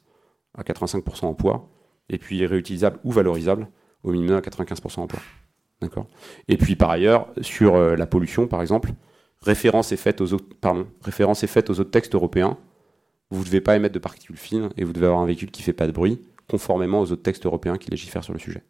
à 85% en poids, et puis réutilisable ou valorisable au minimum à 95% en poids. D'accord? Et puis par ailleurs, sur euh, la pollution, par exemple, référence est faite aux autres, référence est faite aux autres textes européens. Vous ne devez pas émettre de particules fines et vous devez avoir un véhicule qui ne fait pas de bruit, conformément aux autres textes européens qui légifèrent sur le sujet.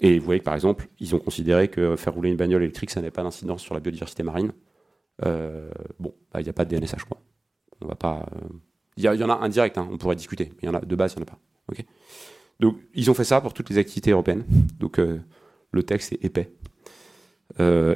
Et vous voyez que par exemple, ils ont considéré que faire rouler une bagnole électrique, ça n'avait pas d'incidence sur la biodiversité marine. Euh, bon, bah, il n'y a pas de DNSH, quoi. On va pas. Euh, il y, en a indirect, hein, on pourrait discuter, mais y en a, de base, il n'y en a pas. Donc, ils ont fait ça pour toutes les activités européennes. Donc, euh, le texte est épais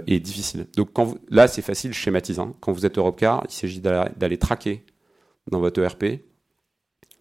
et difficile. Donc, là, c'est facile, schématisant. Hein. Quand vous êtes Europcar, il s'agit d'aller traquer dans votre ERP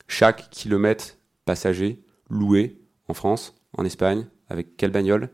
chaque kilomètre passager loué en France, en Espagne, avec quelle bagnole,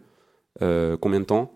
euh, combien de temps,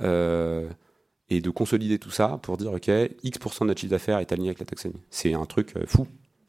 et de consolider tout ça pour dire, OK, X% de notre chiffre d'affaires est aligné avec la taxonomie. C'est un truc fou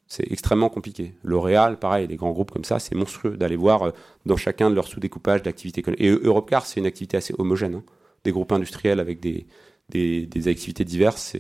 c'est extrêmement compliqué. L'Oréal, pareil, les grands groupes comme ça, c'est monstrueux d'aller voir euh, dans chacun de leurs sous-découpages d'activités. Et Europcar, c'est une activité assez homogène. Hein. Des groupes industriels avec des, des, activités diverses,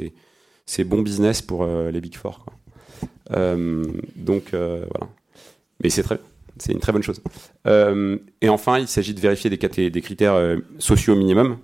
c'est bon business pour euh, les Big Four. Euh, donc voilà. Mais c'est très c'est une très bonne chose. et enfin, il s'agit de vérifier des, critères sociaux minimum.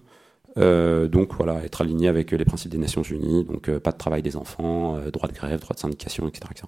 donc voilà, être aligné avec les principes des Nations Unies, donc pas de travail des enfants, droit de grève, droit de syndication, etc. etc.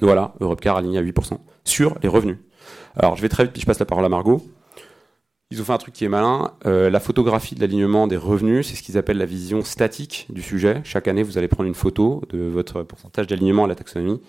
Voilà, Europcar aligné à 8% sur les revenus. Alors je vais très vite, puis je passe la parole à Margot. Ils ont fait un truc qui est malin. Euh, la photographie de l'alignement des revenus, c'est ce qu'ils appellent la vision statique du sujet. Chaque année, vous allez prendre une photo de votre pourcentage d'alignement à la taxonomie.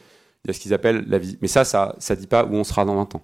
Il y a ce qu'ils appellent la vision. Mais ça, ça ne dit pas où on sera dans 20 ans.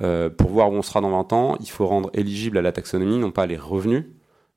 Euh, pour voir où on sera dans 20 ans, il faut rendre éligible à la taxonomie non pas les revenus,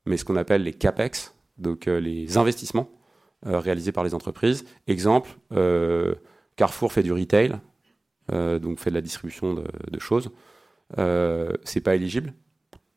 mais ce qu'on appelle les CAPEX, donc euh, les investissements réalisés par les entreprises. Exemple, Carrefour fait du retail, euh, donc fait de la distribution de, choses. Euh, c'est pas éligible.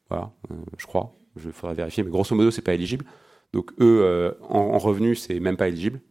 Voilà, euh, je crois. Je faudra vérifier, mais grosso modo, c'est pas éligible. Donc eux, en, en revenus, c'est même pas éligible.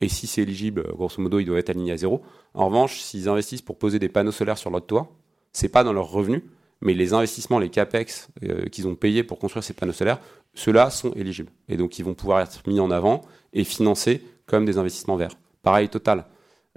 Et si c'est éligible, grosso modo, ils doivent être alignés à zéro. En revanche, s'ils investissent pour poser des panneaux solaires sur leur toit, c'est pas dans leurs revenus, mais les investissements, les capex qu'ils ont payés pour construire ces panneaux solaires, ceux-là sont éligibles. Et donc ils vont pouvoir être mis en avant et financés comme des investissements verts. Pareil, Total.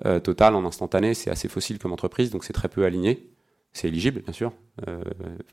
Euh, Total en instantané, c'est assez fossile comme entreprise, donc c'est très peu aligné. C'est éligible, bien sûr, euh,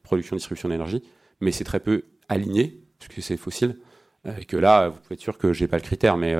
production, distribution d'énergie, mais c'est très peu aligné, puisque c'est fossile. Euh, et que là, vous pouvez être sûr que j'ai pas le critère, mais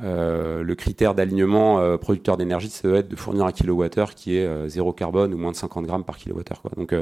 le critère d'alignement producteur d'énergie, ça doit être de fournir un kilowattheure qui est zéro carbone ou moins de 50 grammes par kilowattheure. Donc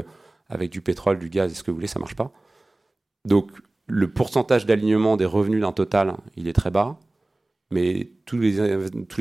avec du pétrole, du gaz, ce que vous voulez, ça marche pas. Donc le pourcentage d'alignement des revenus d'un total, il est très bas mais tous les,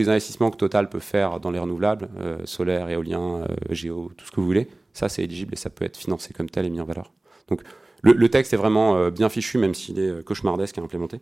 investissements que Total peut faire dans les renouvelables, euh, solaire, éolien, euh, géo, tout ce que vous voulez, ça c'est éligible et ça peut être financé comme tel et mis en valeur. Donc le, texte est vraiment euh, bien fichu, même s'il est cauchemardesque à implémenter.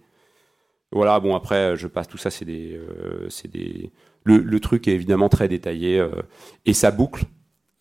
Voilà, bon après, je passe, tout ça c'est des... c'est des le, le, truc est évidemment très détaillé et ça boucle,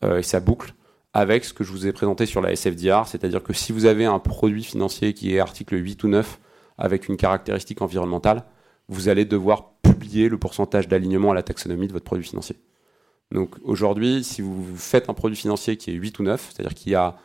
et ça boucle avec ce que je vous ai présenté sur la SFDR, c'est-à-dire que si vous avez un produit financier qui est article 8 ou 9 avec une caractéristique environnementale, vous allez devoir publier le pourcentage d'alignement à la taxonomie de votre produit financier. Donc aujourd'hui, si vous faites un produit financier qui est 8 ou 9, c'est-à-dire qu'il y a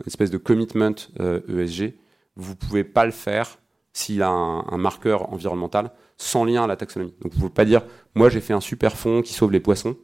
une espèce de commitment ESG, euh, e vous ne pouvez pas le faire s'il a un, marqueur environnemental sans lien à la taxonomie. Donc vous ne pouvez pas dire, moi j'ai fait un super fonds qui sauve les poissons,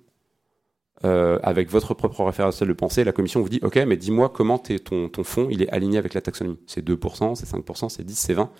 euh, avec votre propre référentiel de pensée, la commission vous dit, ok, mais dis-moi comment ton, ton fonds il est aligné avec la taxonomie. C'est 2%, c'est 5%, c'est 10, c'est 20.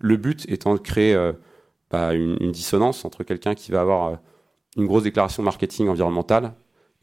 Le but étant de créer... Euh, une, dissonance entre quelqu'un qui va avoir euh, une grosse déclaration marketing environnementale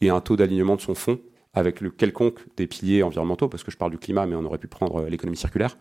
et un taux d'alignement de son fonds avec le quelconque des piliers environnementaux, parce que je parle du climat, mais on aurait pu prendre l'économie circulaire,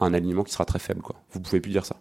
un alignement qui sera très faible. Quoi. Vous pouvez plus dire ça.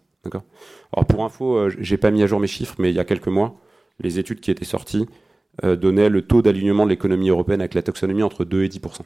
Alors pour info, euh, j'ai pas mis à jour mes chiffres, mais il y a quelques mois, les études qui étaient sorties donnaient le taux d'alignement de l'économie européenne avec la taxonomie entre 2 et 10%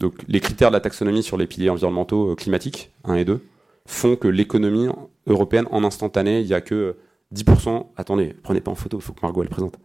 Donc les critères de la taxonomie sur les piliers environnementaux climatiques, 1 et 2, font que l'économie européenne en instantané, il n'y a que 10%, attendez, prenez pas en photo, il faut que Margot elle présente,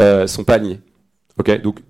euh, sont pas alignés. Donc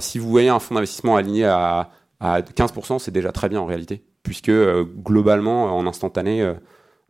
si vous voyez un fonds d'investissement aligné à, à 15%, c'est déjà très bien en réalité, puisque globalement, en instantané,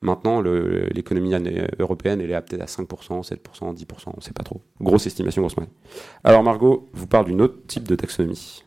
Maintenant, l'économie européenne, elle est peut-être à 5%, 7%, 10%, on ne sait pas trop. Grosse estimation, grosse moyenne. Alors Margot vous parle d'une autre type de taxonomie.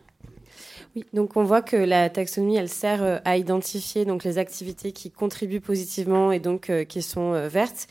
Oui, donc on voit que la taxonomie, elle sert euh, à identifier donc les activités qui contribuent positivement et donc euh, qui sont euh, vertes,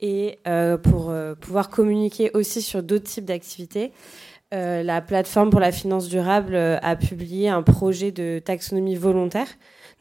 et pour pouvoir communiquer aussi sur d'autres types d'activités. La plateforme pour la finance durable a publié un projet de taxonomie volontaire.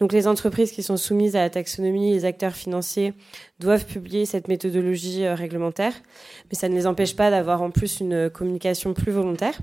Donc les entreprises qui sont soumises à la taxonomie, les acteurs financiers doivent publier cette méthodologie euh, réglementaire, mais ça ne les empêche pas d'avoir en plus une communication plus volontaire.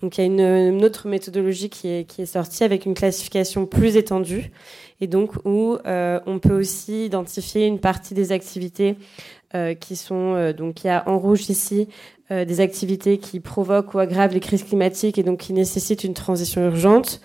Donc il y a une, autre méthodologie qui est, qui est sortie avec une classification plus étendue. Et donc où euh, on peut aussi identifier une partie des activités euh, qui sont donc il y a en rouge ici des activités qui provoquent ou aggravent les crises climatiques et donc qui nécessitent une transition urgente.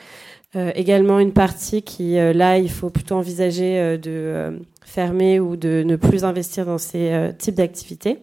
Euh, également une partie qui, euh, là, il faut plutôt envisager euh, de fermer ou de ne plus investir dans ces types d'activités.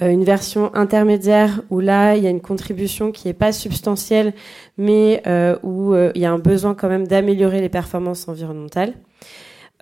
une version intermédiaire où là, il y a une contribution qui n'est pas substantielle, mais où il y a un besoin quand même d'améliorer les performances environnementales.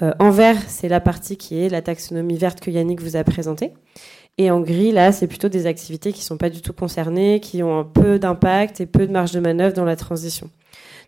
En vert, c'est la partie qui est la taxonomie verte que Yannick vous a présentée. Et en gris, là, c'est plutôt des activités qui ne sont pas du tout concernées, qui ont un peu d'impact et peu de marge de manœuvre dans la transition.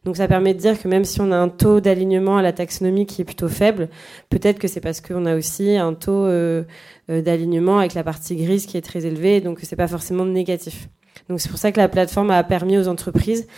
Donc ça permet de dire que même si on a un taux d'alignement à la taxonomie qui est plutôt faible, peut-être que c'est parce qu'on a aussi un taux euh, euh, d'alignement avec la partie grise qui est très élevé, donc c'est pas forcément négatif. Donc c'est pour ça que la plateforme a permis aux entreprises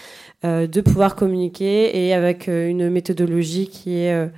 euh, de pouvoir communiquer et avec une méthodologie qui est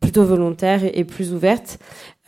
plutôt volontaire et, plus ouverte.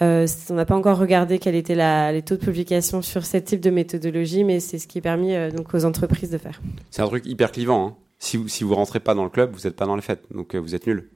on n'a pas encore regardé quels étaient les taux de publication sur ce type de méthodologie, mais c'est ce qui est permis donc aux entreprises de faire. C'est un truc hyper clivant. Hein si vous, si vous rentrez pas dans le club, vous n'êtes pas dans les fêtes. Donc euh, vous êtes nul.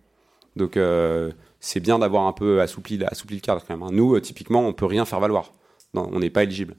Donc euh, c'est bien d'avoir un peu assoupli, assoupli le cadre quand même. Hein. Nous, euh, typiquement, on peut rien faire valoir. on n'est pas éligible.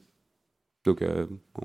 Donc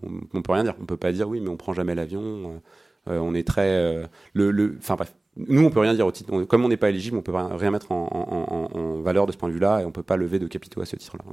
on, on, peut rien dire. On peut pas dire oui, mais on prend jamais l'avion. on est très le, enfin bref. Nous, on peut rien dire au titre. comme on n'est pas éligible, on peut rien, mettre en, valeur de ce point de vue-là, et on peut pas lever de capitaux à ce titre-là.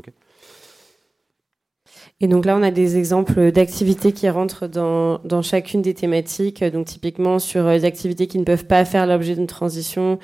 et donc là, on a des exemples d'activités qui rentrent dans, dans chacune des thématiques. Donc typiquement sur les activités qui ne peuvent pas faire l'objet d'une transition,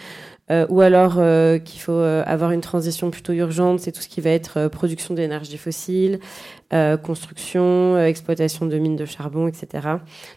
euh, ou alors euh, qu'il faut euh, avoir une transition plutôt urgente, c'est tout ce qui va être production d'énergie fossile, construction, exploitation de mines de charbon, etc.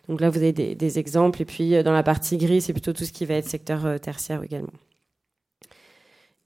Donc là, vous avez des, exemples. Et puis dans la partie gris, c'est plutôt tout ce qui va être secteur tertiaire également.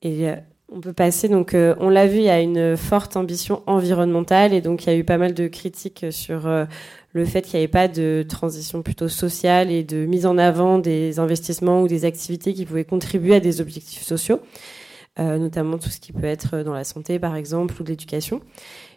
Et on peut passer, donc on l'a vu, il y a une forte ambition environnementale et donc il y a eu pas mal de critiques sur le fait qu'il n'y avait pas de transition plutôt sociale et de mise en avant des investissements ou des activités qui pouvaient contribuer à des objectifs sociaux, euh, notamment tout ce qui peut être dans la santé par exemple ou de l'éducation.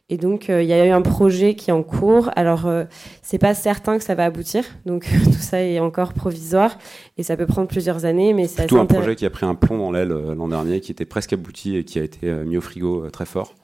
Et donc, euh, il y a eu un projet qui est en cours. Alors, euh, c'est pas certain que ça va aboutir. Donc, tout ça est encore provisoire et ça peut prendre plusieurs années. Mais c'est tout un projet qui a pris un plomb dans l'aile euh, l'an dernier, qui était presque abouti et qui a été mis au frigo très fort.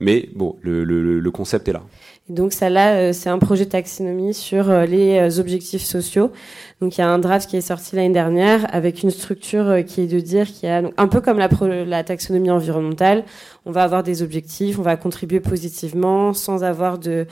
Mais bon, le, le, le concept est là. Donc ça là, euh, c'est un projet de taxonomie sur euh, les euh, objectifs sociaux. Donc il y a un draft qui est sorti l'année dernière avec une structure qui est de dire qu'il y a un peu comme la, la taxonomie environnementale, on va avoir des objectifs, on va contribuer positivement sans avoir de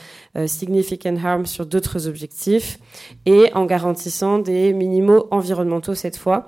significant harm sur d'autres objectifs et en garantissant des minimaux environnementaux cette fois.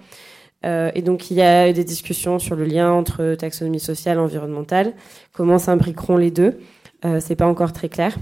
Et donc il y a des discussions sur le lien entre taxonomie sociale et environnementale, comment s'imbriqueront les deux. Euh, c'est pas encore très clair.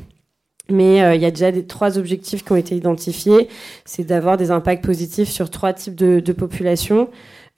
Mais euh, il y a déjà des trois objectifs qui ont été identifiés. C'est d'avoir des impacts positifs sur trois types de, populations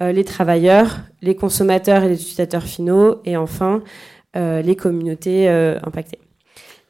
euh, les travailleurs, les consommateurs et les utilisateurs finaux, et enfin euh, les communautés impactées.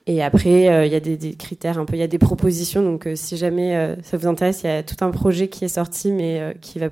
Et après, il y a des, des, critères un peu, il y a des propositions. Donc, si jamais ça vous intéresse, il y a tout un projet qui est sorti, mais qui va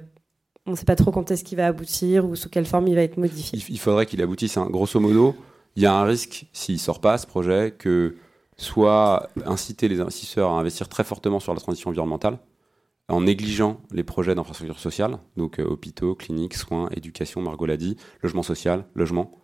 on ne sait pas trop quand est-ce qu'il va aboutir ou sous quelle forme il va être modifié. Il faudrait qu'il aboutisse. Hein. Grosso modo, il y a un risque, s'il ne sort pas ce projet, que soit inciter les investisseurs à investir très fortement sur la transition environnementale, en négligeant les projets d'infrastructure sociale, donc euh, hôpitaux, cliniques, soins, éducation, Margot l'a dit, logement social, logement,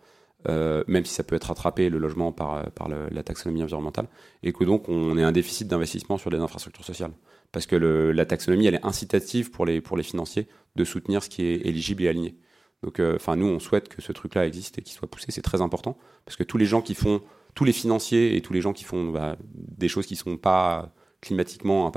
euh, même si ça peut être rattrapé le logement par, euh, par la taxonomie environnementale, et que donc on ait un déficit d'investissement sur les infrastructures sociales. Parce que la taxonomie, elle est incitative pour les, financiers de soutenir ce qui est éligible et aligné. Donc, nous, on souhaite que ce truc-là existe et qu'il soit poussé. C'est très important parce que tous les gens qui font tous les financiers et tous les gens qui font bah, des choses qui ne sont pas climatiquement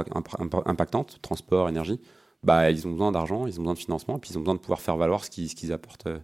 impactantes, transport, énergie, bah, ils ont besoin d'argent, ils ont besoin de financement, et puis ils ont besoin de pouvoir faire valoir ce qu'ils apportent euh,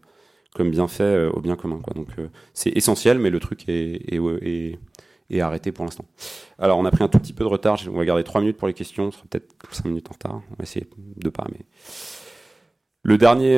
comme bienfait euh, au bien commun. Donc euh, c'est essentiel, mais le truc est, arrêté pour l'instant. Alors on a pris un tout petit peu de retard, on va garder 3 minutes pour les questions, on sera peut-être 5 minutes en retard, on va essayer de pas. Mais... Le dernier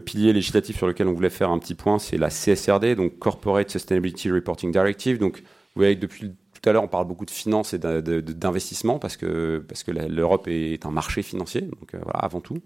pilier législatif sur lequel on voulait faire un petit point, c'est la CSRD, donc Corporate Sustainability Reporting Directive. Donc vous voyez que depuis tout à l'heure, on parle beaucoup de finances et d'investissement parce que, parce que l'Europe est un marché financier, donc euh, voilà, avant tout,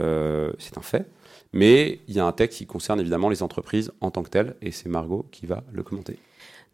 euh, c'est un fait. Mais il y a un texte qui concerne évidemment les entreprises en tant que telles, et c'est Margot qui va le commenter.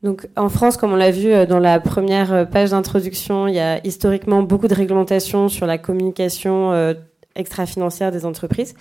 Donc, en France, comme on l'a vu euh, dans la première page d'introduction, il y a historiquement beaucoup de réglementations sur la communication extra-financière des entreprises.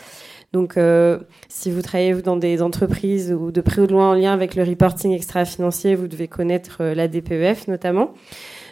Donc, euh, si vous travaillez dans des entreprises ou de près ou de loin en lien avec le reporting extra-financier, vous devez connaître euh, la DPEF notamment.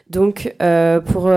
Donc, euh, pour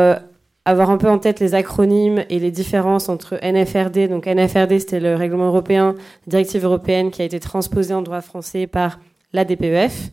avoir un peu en tête les acronymes et les différences entre NFRD, donc NFRD c'était le règlement européen, directive européenne qui a été transposée en droit français par la DPEF.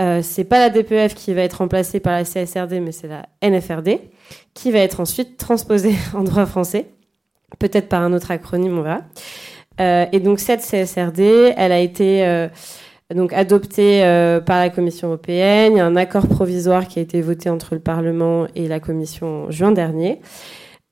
Euh, c'est pas la DPEF qui va être remplacée par la CSRD, mais c'est la NFRD qui va être ensuite transposée en droit français peut-être par un autre acronyme, on verra. Euh, et donc cette CSRD, elle a été euh, donc adoptée euh, par la Commission européenne. Il y a un accord provisoire qui a été voté entre le Parlement et la Commission en juin dernier.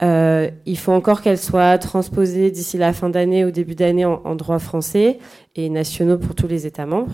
il faut encore qu'elle soit transposée d'ici la fin d'année ou début d'année en, en, droit français et nationaux pour tous les États membres.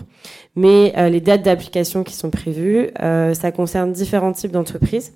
Mais les dates d'application qui sont prévues, ça concerne différents types d'entreprises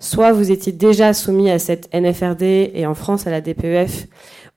soit vous étiez déjà soumis à cette NFRD et en France à la DPEF,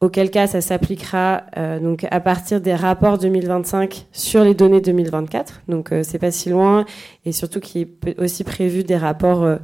auquel cas ça s'appliquera euh, donc à partir des rapports 2025 sur les données 2024. Donc euh, c'est pas si loin et surtout qu'il est aussi prévu des rapports, euh,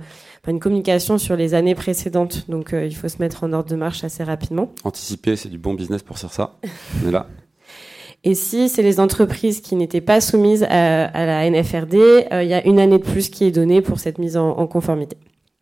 une communication sur les années précédentes. Donc il faut se mettre en ordre de marche assez rapidement. Anticiper, c'est du bon business pour faire ça. On est là. Et si c'est les entreprises qui n'étaient pas soumises à, la NFRD, il y a une année de plus qui est donnée pour cette mise en conformité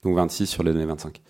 donc 26 sur les données 25.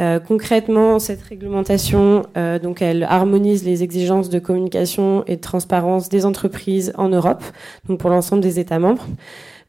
Euh, concrètement, cette réglementation, euh, donc, elle harmonise les exigences de communication et de transparence des entreprises en Europe, donc pour l'ensemble des États membres.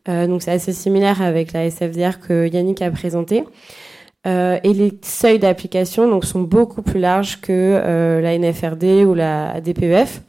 Euh, donc, c'est assez similaire avec la SFDR que Yannick a présenté. et les seuils d'application donc sont beaucoup plus larges que la NFRD ou la DPEF.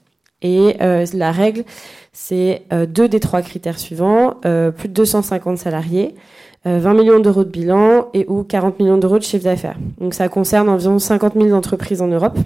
Et la règle, c'est deux des trois critères suivants plus de 250 salariés, 20 euh, millions d'euros de bilan et ou 40 millions d'euros de chiffre d'affaires. Donc ça concerne environ 50 000 entreprises en Europe.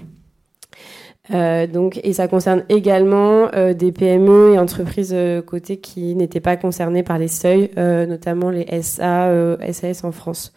Euh, donc, et ça concerne également euh, des PME et entreprises euh, cotées qui n'étaient pas concernées par les seuils, euh, notamment les SA, SAS en France.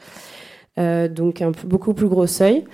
donc un beaucoup plus gros seuil.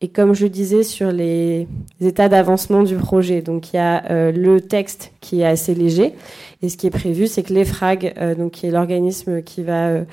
Et comme je disais sur les états d'avancement du projet, donc il y a le texte qui est assez léger et ce qui est prévu, c'est que l'EFRAG, euh, donc qui est l'organisme qui va euh,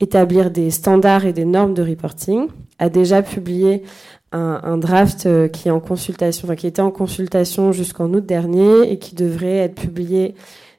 établir des standards et des normes de reporting, a déjà publié un, draft euh, qui est en consultation, enfin, qui était en consultation jusqu'en août dernier et qui devrait être publié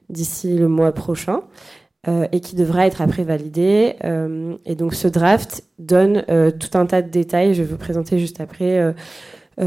d'ici le mois prochain. et qui devra être après validé. et donc ce draft donne tout un tas de détails, je vais vous présenter juste après,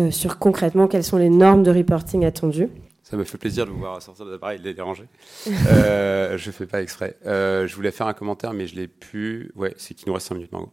sur concrètement quelles sont les normes de reporting attendues. Ça me fait plaisir de vous voir sortir de l'appareil et de les déranger. euh, je fais pas exprès. Euh, je voulais faire un commentaire, mais je l'ai pu. Ouais, c'est qu'il nous reste 5 minutes, Margot.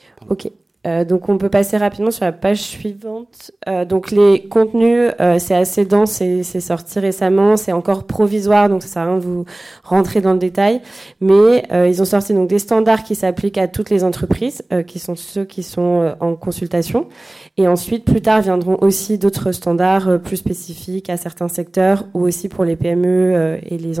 Ok. Euh, donc on peut passer rapidement sur la page suivante. Euh, donc les contenus, euh, c'est assez dense, c'est sorti récemment, c'est encore provisoire, donc ça sert à rien de vous rentrer dans le détail. Mais ils ont sorti donc des standards qui s'appliquent à toutes les entreprises, qui sont ceux qui sont en consultation. Et ensuite, plus tard, viendront aussi d'autres standards plus spécifiques à certains secteurs ou aussi pour les PME et les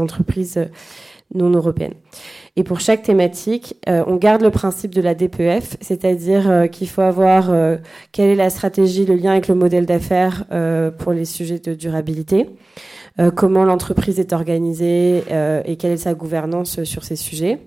entreprises non européennes. Et pour chaque thématique, euh, on garde le principe de la DPF, c'est-à-dire euh, qu'il faut avoir euh, quelle est la stratégie, le lien avec le modèle d'affaires pour les sujets de durabilité, comment l'entreprise est organisée et quelle est sa gouvernance sur ces sujets.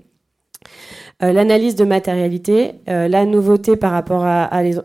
L'analyse de matérialité, la nouveauté par rapport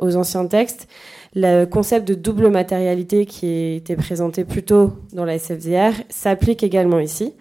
aux anciens textes, le concept de double matérialité qui était présenté plus tôt dans la SFDR s'applique également ici.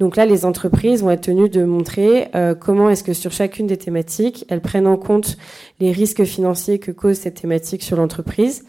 Donc là, les entreprises vont être tenues de montrer euh, comment est-ce que sur chacune des thématiques, elles prennent en compte les risques financiers que cause cette thématique sur l'entreprise,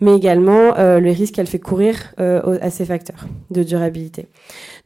mais également le risque qu'elle fait courir à ces facteurs de durabilité.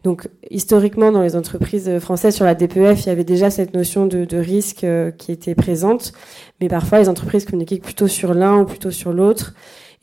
Donc, historiquement, dans les entreprises françaises sur la DPEF, il y avait déjà cette notion de, de risque qui était présente, mais parfois les entreprises communiquaient plutôt sur l'un ou plutôt sur l'autre.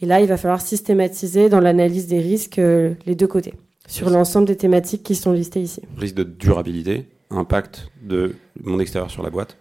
Et là, il va falloir systématiser dans l'analyse des risques les deux côtés sur l'ensemble des thématiques qui sont listées ici. Risque de durabilité, impact de monde extérieur sur la boîte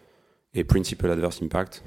et Principal Adverse Impact,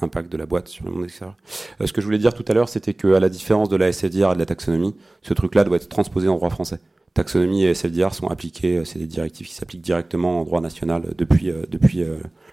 impact de la boîte sur le monde extérieur. Euh, ce que je voulais dire tout à l'heure, c'était qu'à la différence de la SFDR et de la taxonomie, ce truc-là doit être transposé en droit français. Taxonomie et SFDR sont appliqués, euh, c'est des directives qui s'appliquent directement en droit national depuis, euh, depuis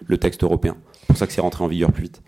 le texte européen. C'est pour ça que c'est rentré en vigueur plus vite.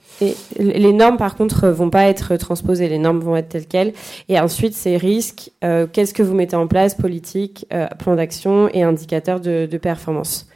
Les normes, par contre, vont pas être transposées. Les normes vont être telles quelles. Et ensuite, ces risques, qu'est-ce que vous mettez en place, politique, plan d'action et indicateurs de performance?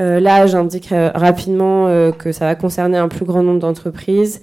Euh, là, j'indique euh, rapidement euh, que ça va concerner un plus grand nombre d'entreprises.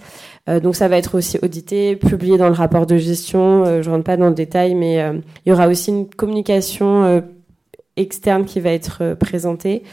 donc, ça va être aussi audité, publié dans le rapport de gestion. je rentre pas dans le détail, mais il y aura aussi une communication externe qui va être présentée.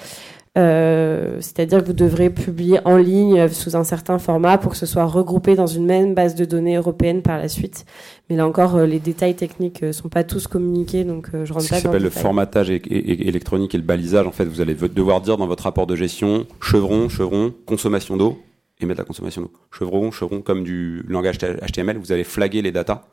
Euh, c'est-à-dire que vous devrez publier en ligne euh, sous un certain format pour que ce soit regroupé dans une même base de données européenne par la suite. Mais là encore, euh, les détails techniques ne sont pas tous communiqués, donc je rentre pas dans s'appelle le formatage électronique et le balisage. En fait, vous allez devoir dire dans votre rapport de gestion chevron, chevron, consommation d'eau et mettre la consommation d'eau. Chevron, chevron, comme du langage HTML, vous allez flaguer les datas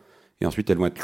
et ensuite elles vont être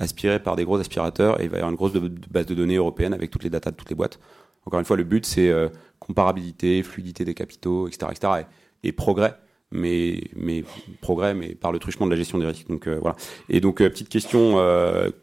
aspirées par des gros aspirateurs et il va y avoir une grosse base de données européenne avec toutes les datas de toutes les boîtes encore une fois, le but, c'est euh, comparabilité, fluidité des capitaux, etc. etc. Et, progrès, mais, mais progrès, mais par le truchement de la gestion des risques. Donc, euh, voilà. Et donc, euh, petite question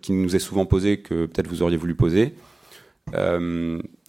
qui nous est souvent posée, que peut-être vous auriez voulu poser.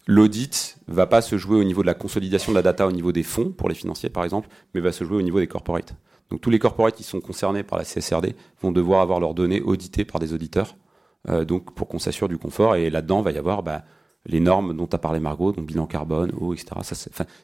L'audit va pas se jouer au niveau de la consolidation de la data au niveau des fonds, pour les financiers par exemple, mais va se jouer au niveau des corporates. Donc tous les corporates qui sont concernés par la CSRD vont devoir avoir leurs données auditées par des auditeurs, donc pour qu'on s'assure du confort. Et là-dedans, va y avoir bah, les normes dont a parlé Margot, donc bilan carbone, eau, etc.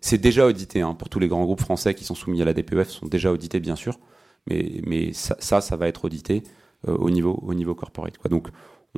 c'est déjà audité hein, pour tous les grands groupes français qui sont soumis à la DPEF, sont déjà audités bien sûr, mais, ça, ça, va être audité euh, au niveau au niveau corporate. Quoi. Donc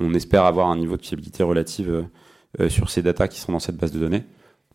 on espère avoir un niveau de fiabilité relative euh, euh, sur ces datas qui sont dans cette base de données.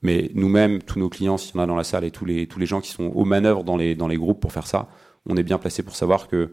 Mais nous-mêmes, tous nos clients, s'il y en a dans la salle, et tous les tous les gens qui sont aux manœuvres dans les dans les groupes pour faire ça, on est bien placé pour savoir que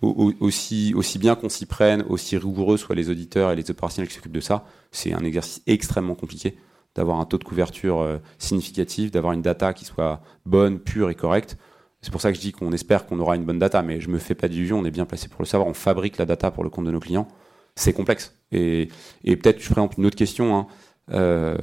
aussi, aussi bien qu'on s'y prenne, aussi rigoureux soient les auditeurs et les opérationnels qui s'occupent de ça, c'est un exercice extrêmement compliqué d'avoir un taux de couverture euh, significatif, d'avoir une data qui soit bonne, pure et correcte. C'est pour ça que je dis qu'on espère qu'on aura une bonne data, mais je me fais pas d'illusions, on est bien placé pour le savoir, on fabrique la data pour le compte de nos clients. C'est complexe. Et, peut-être, je présente une autre question. Hein. Euh,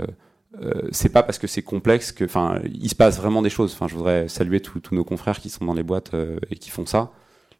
euh, c'est pas parce que c'est complexe que, enfin, il se passe vraiment des choses. Enfin, je voudrais saluer tous nos confrères qui sont dans les boîtes et qui font ça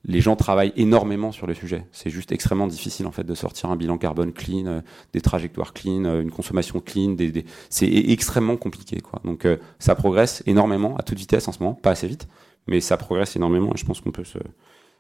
les gens travaillent énormément sur le sujet. C'est juste extrêmement difficile en fait de sortir un bilan carbone clean, euh, des trajectoires clean, euh, une consommation clean. Des, C'est e-, extrêmement compliqué. Quoi. Donc euh, ça progresse énormément à toute vitesse en ce moment, pas assez vite, mais ça progresse énormément. Et je pense qu'on peut se,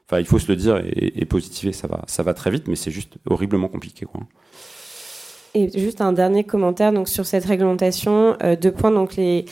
enfin il faut se le dire et, positiver. Ça va, ça va très vite, mais c'est juste horriblement compliqué. Quoi. Et juste un dernier commentaire donc sur cette réglementation. deux points. Donc les,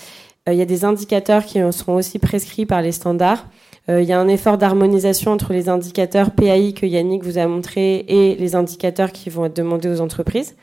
il y a des indicateurs qui seront aussi prescrits par les standards. Euh, il y a un effort d'harmonisation entre les indicateurs PAI que Yannick vous a montré et les indicateurs qui vont être demandés aux entreprises.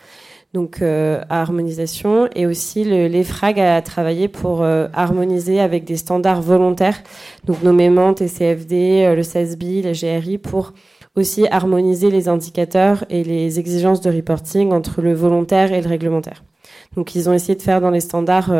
Donc euh, harmonisation et aussi l'EFRAG a travaillé pour euh, harmoniser avec des standards volontaires, donc nommément TCFD, le CSB, le GRI, pour aussi harmoniser les indicateurs et les exigences de reporting entre le volontaire et le réglementaire. Donc ils ont essayé de faire dans les standards,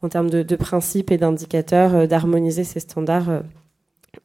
en termes de, de principes et d'indicateurs, d'harmoniser ces standards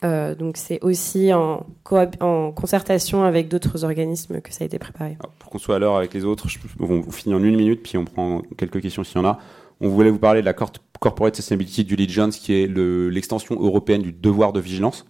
euh, donc c'est aussi en, concertation avec d'autres organismes que ça a été préparé. pour qu'on soit à l'heure avec les autres, on, finit en une minute, puis on prend quelques questions s'il y en a. On voulait vous parler de la Corporate Sustainability Due Diligence, qui est l'extension européenne du devoir de vigilance.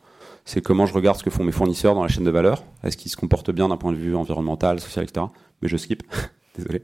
C'est comment je regarde ce que font mes fournisseurs dans la chaîne de valeur. Est-ce qu'ils se comportent bien d'un point de vue environnemental, social, etc. Mais je skip. Désolé.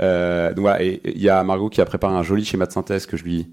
Euh, donc voilà, il y a Margot qui a préparé un joli schéma de synthèse que je lui,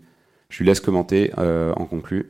je lui laisse commenter euh, en conclu.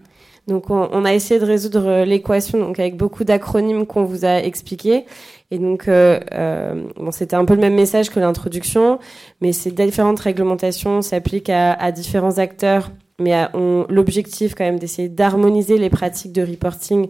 Donc on, a essayé de résoudre euh, l'équation donc avec beaucoup d'acronymes qu'on vous a expliqués. Et donc euh, euh, c'était un peu le même message que l'introduction, mais ces différentes réglementations s'appliquent à, à, différents acteurs, mais ont l'objectif quand même d'essayer d'harmoniser les pratiques de reporting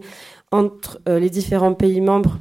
entre les différents pays membres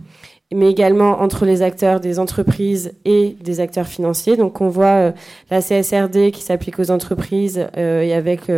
mais également entre les acteurs des entreprises et des acteurs financiers. Donc on voit la CSRD qui s'applique aux entreprises et avec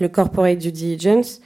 le corporate due diligence.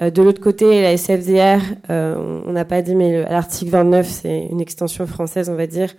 de l'autre côté, la SFDR, on n'a pas dit, mais l'article 29, c'est une extension française, on va dire,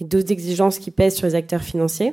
et d'autres exigences qui pèsent sur les acteurs financiers.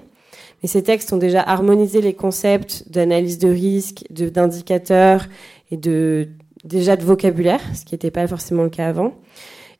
Mais ces textes ont déjà harmonisé les concepts d'analyse de risque, d'indicateurs et de déjà de vocabulaire, ce qui n'était pas forcément le cas avant.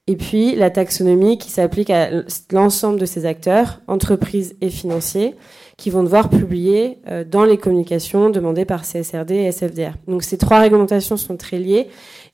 Et puis la taxonomie qui s'applique à l'ensemble de ces acteurs, entreprises et financiers, qui vont devoir publier euh, dans les communications demandées par CSRD et SFDR. Donc ces trois réglementations sont très liées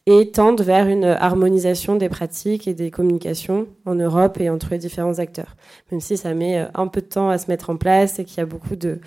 et tendent vers une harmonisation des pratiques et des communications en Europe et entre les différents acteurs. Même si ça met euh, un peu de temps à se mettre en place et qu'il y a beaucoup de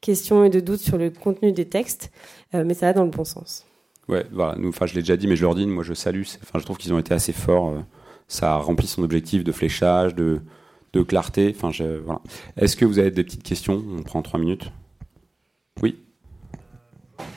questions et de doutes sur le contenu des textes, euh, mais ça va dans le bon sens. Ouais, voilà. Enfin, je l'ai déjà dit, mais je moi, je salue. Enfin, je trouve qu'ils ont été assez forts. Euh, ça a rempli son objectif de fléchage, de, clarté. Enfin, voilà. Est-ce que vous avez des petites questions? On prend trois minutes. Oui.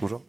Bonjour.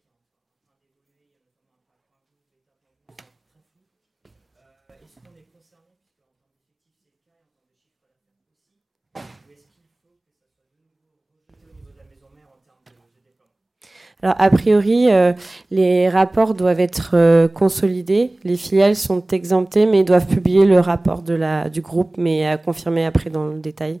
Alors, a priori, euh, les rapports doivent être euh, consolidés. Les filiales sont exemptées, mais doivent publier le rapport de la, du groupe, mais à confirmer après dans le détail.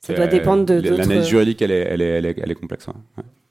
Ça doit dépendre de. L'analyse juridique, elle est, elle est, elle est, elle est complexe.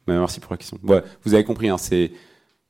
merci pour la question. Ouais, vous avez compris, hein, c'est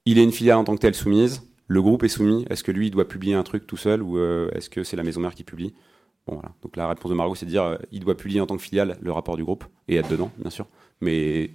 il est une filiale en tant que telle soumise. Le groupe est soumis. Est-ce que lui, il doit publier un truc tout seul ou euh, est-ce que c'est la maison mère qui publie? Bon, voilà. Donc la réponse de Margot, c'est de dire il doit publier en tant que filiale le rapport du groupe et être dedans, bien sûr. Mais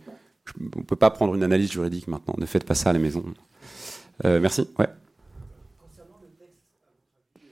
on ne peut pas prendre une analyse juridique maintenant. Ne faites pas ça à la maison. Euh, merci. Ouais. Concernant le texte, à votre avis,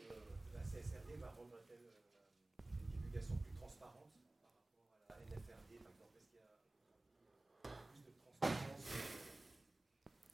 la CSRD va rendre une divulgation plus transparente par rapport à la NFRD Par exemple, est-ce qu'il y a plus de transparence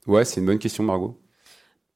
Ouais, c'est une bonne question, Margot.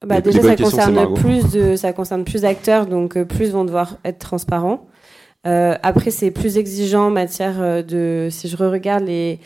Bah, déjà, ça concerne, plus de, ça concerne plus d'acteurs, donc euh, plus vont devoir être transparents. Euh, après, c'est plus exigeant en matière de. Si je regarde les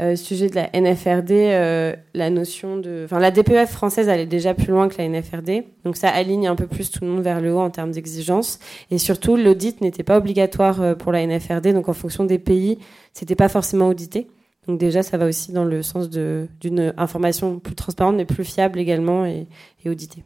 euh, sujet de la NFRD, euh, la notion de, enfin la DPEF française est déjà plus loin que la NFRD, donc ça aligne un peu plus tout le monde vers le haut en termes d'exigence. Et surtout, l'audit n'était pas obligatoire euh, pour la NFRD, donc en fonction des pays, c'était pas forcément audité. Donc déjà, ça va aussi dans le sens d'une information plus transparente, mais plus fiable également et, et auditée.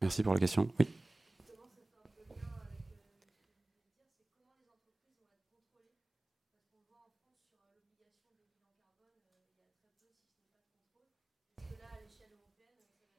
Merci pour la question. Oui.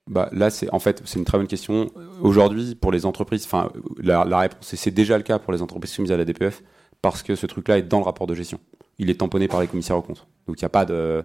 Bah, là, c'est en fait, c'est une très bonne question. Aujourd'hui, pour les entreprises, enfin, la, réponse, c'est déjà le cas pour les entreprises soumises à la DPF, parce que ce truc-là est dans le rapport de gestion. Il est tamponné par les commissaires aux comptes. Donc, il n'y a pas de,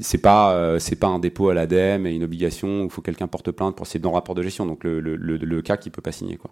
c'est pas, euh, c'est pas un dépôt à l'ADEME et une obligation où il faut quelqu'un porte plainte pour c'est dans le rapport de gestion. Donc, le, le, le, cas qui peut pas signer, quoi.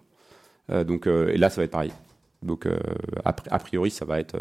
Euh, donc, euh, et là, ça va être pareil. Donc, a, priori, ça va être,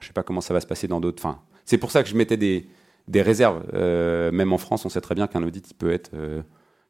je sais pas comment ça va se passer dans d'autres. Enfin, c'est pour ça que je mettais des des réserves. Euh, même en France, on sait très bien qu'un audit il peut être euh,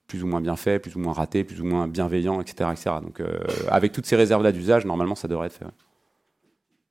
plus ou moins bien fait, plus ou moins raté, plus ou moins bienveillant, etc. etc. Donc, euh, avec toutes ces réserves-là d'usage, normalement, ça devrait être fait.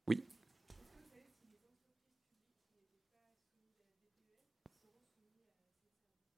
Oui.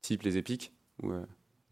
Type les épiques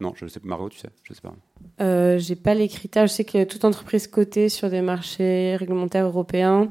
Non, je sais pas. Margot, tu sais Je sais pas. Euh, J'ai pas les critères. Je sais que toute entreprise cotée sur des marchés réglementaires européens.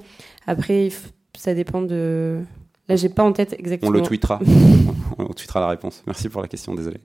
Après, ça dépend de Là, j'ai pas en tête exactement. On le tweetera. on tweetera la réponse. Merci pour la question, désolé.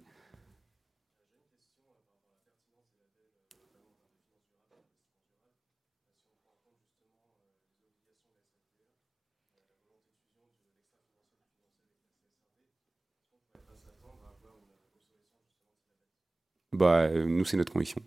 Bah, nous, c'est notre conviction.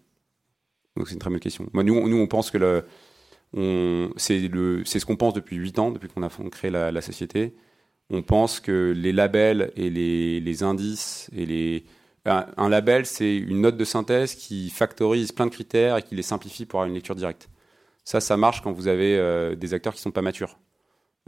Donc, c'est une très bonne question. Bah, nous, nous, on pense que le, c'est ce qu'on pense depuis 8 ans, depuis qu'on a créé la, société. On pense que les labels et les, indices et un, label, c'est une note de synthèse qui factorise plein de critères et qui les simplifie pour avoir une lecture directe. Ça, ça marche quand vous avez euh, des acteurs qui sont pas matures.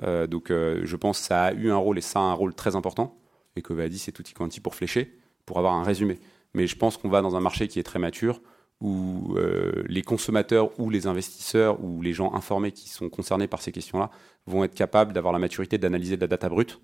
Euh, donc, euh, je pense que ça a eu un rôle et ça a un rôle très important. Et que c'est tout quanti pour flécher, pour avoir un résumé. Mais je pense qu'on va dans un marché qui est très mature où euh, les consommateurs ou les investisseurs ou les gens informés qui sont concernés par ces questions-là vont être capables d'avoir la maturité d'analyser de la data brute,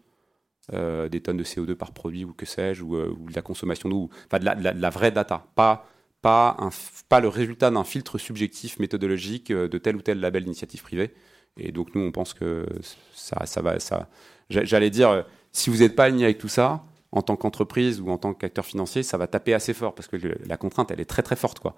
euh, des tonnes de CO2 par produit ou que sais-je, ou, euh, de la consommation d'eau, enfin de la, vraie data, pas, pas, un, pas le résultat d'un filtre subjectif méthodologique de tel ou tel label d'initiative privée. Et donc nous, on pense que ça, ça va, ça. J'allais dire, si vous n'êtes pas aligné avec tout ça, en tant qu'entreprise ou en tant qu'acteur financier, ça va taper assez fort parce que la contrainte, elle est très très forte. Quoi.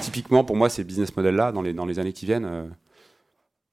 Typiquement, pour moi, ces business models-là, dans les, dans les années qui viennent, euh,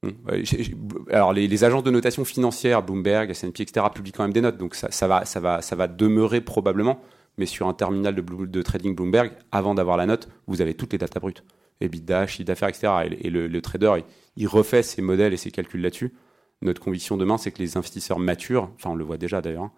hmm, alors les, agences de notation financière, Bloomberg, S&P, etc., publient quand même des notes, donc ça, va, ça, va, ça va demeurer probablement, mais sur un terminal de, trading Bloomberg, avant d'avoir la note, vous avez toutes les datas brutes, EBITDA, chiffre d'affaires, etc. Et, le, trader, il, refait ses modèles et ses calculs là-dessus. Notre conviction demain, c'est que les investisseurs matures, enfin on le voit déjà d'ailleurs, hein,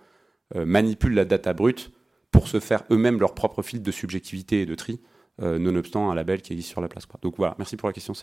manipulent la data brute pour se faire eux-mêmes leur propre fil de subjectivité et de tri, euh, nonobstant un label qui existe sur la place. Donc voilà, merci pour la question.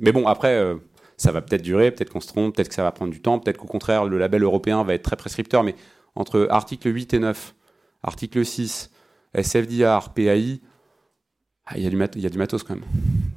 Mais bon, après, euh, ça va peut-être durer, peut-être qu'on se trompe, peut-être que ça va prendre du temps, peut-être qu'au contraire, le label européen va être très prescripteur, mais entre article 8 et 9, article 6, SFDR, PAI, il y, a du matos quand même.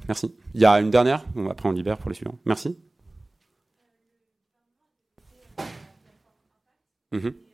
Merci. Il y a une dernière, après on libère pour les suivants. Merci. Mm-hmm. Hmm.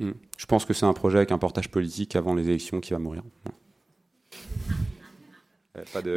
Je pense que c'est un projet avec un portage politique avant les élections qui va mourir.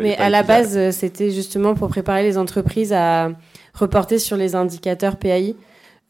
Mais à la base, euh, c'était justement pour préparer les entreprises à reporter sur les indicateurs PAI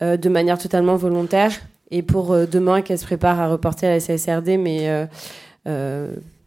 euh, de manière totalement volontaire et pour euh, demain qu'elles se préparent à reporter à la CSRD, mais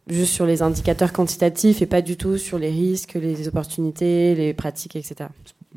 juste sur les indicateurs quantitatifs et pas du tout sur les risques, les opportunités, les pratiques, etc.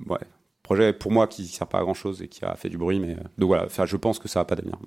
Ouais, projet pour moi qui ne sert pas à grand chose et qui a fait du bruit, mais donc voilà, enfin, je pense que ça n'a pas d'avenir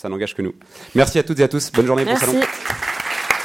ça n'engage que nous. Merci à toutes et à tous. Bonne journée. Bon salon.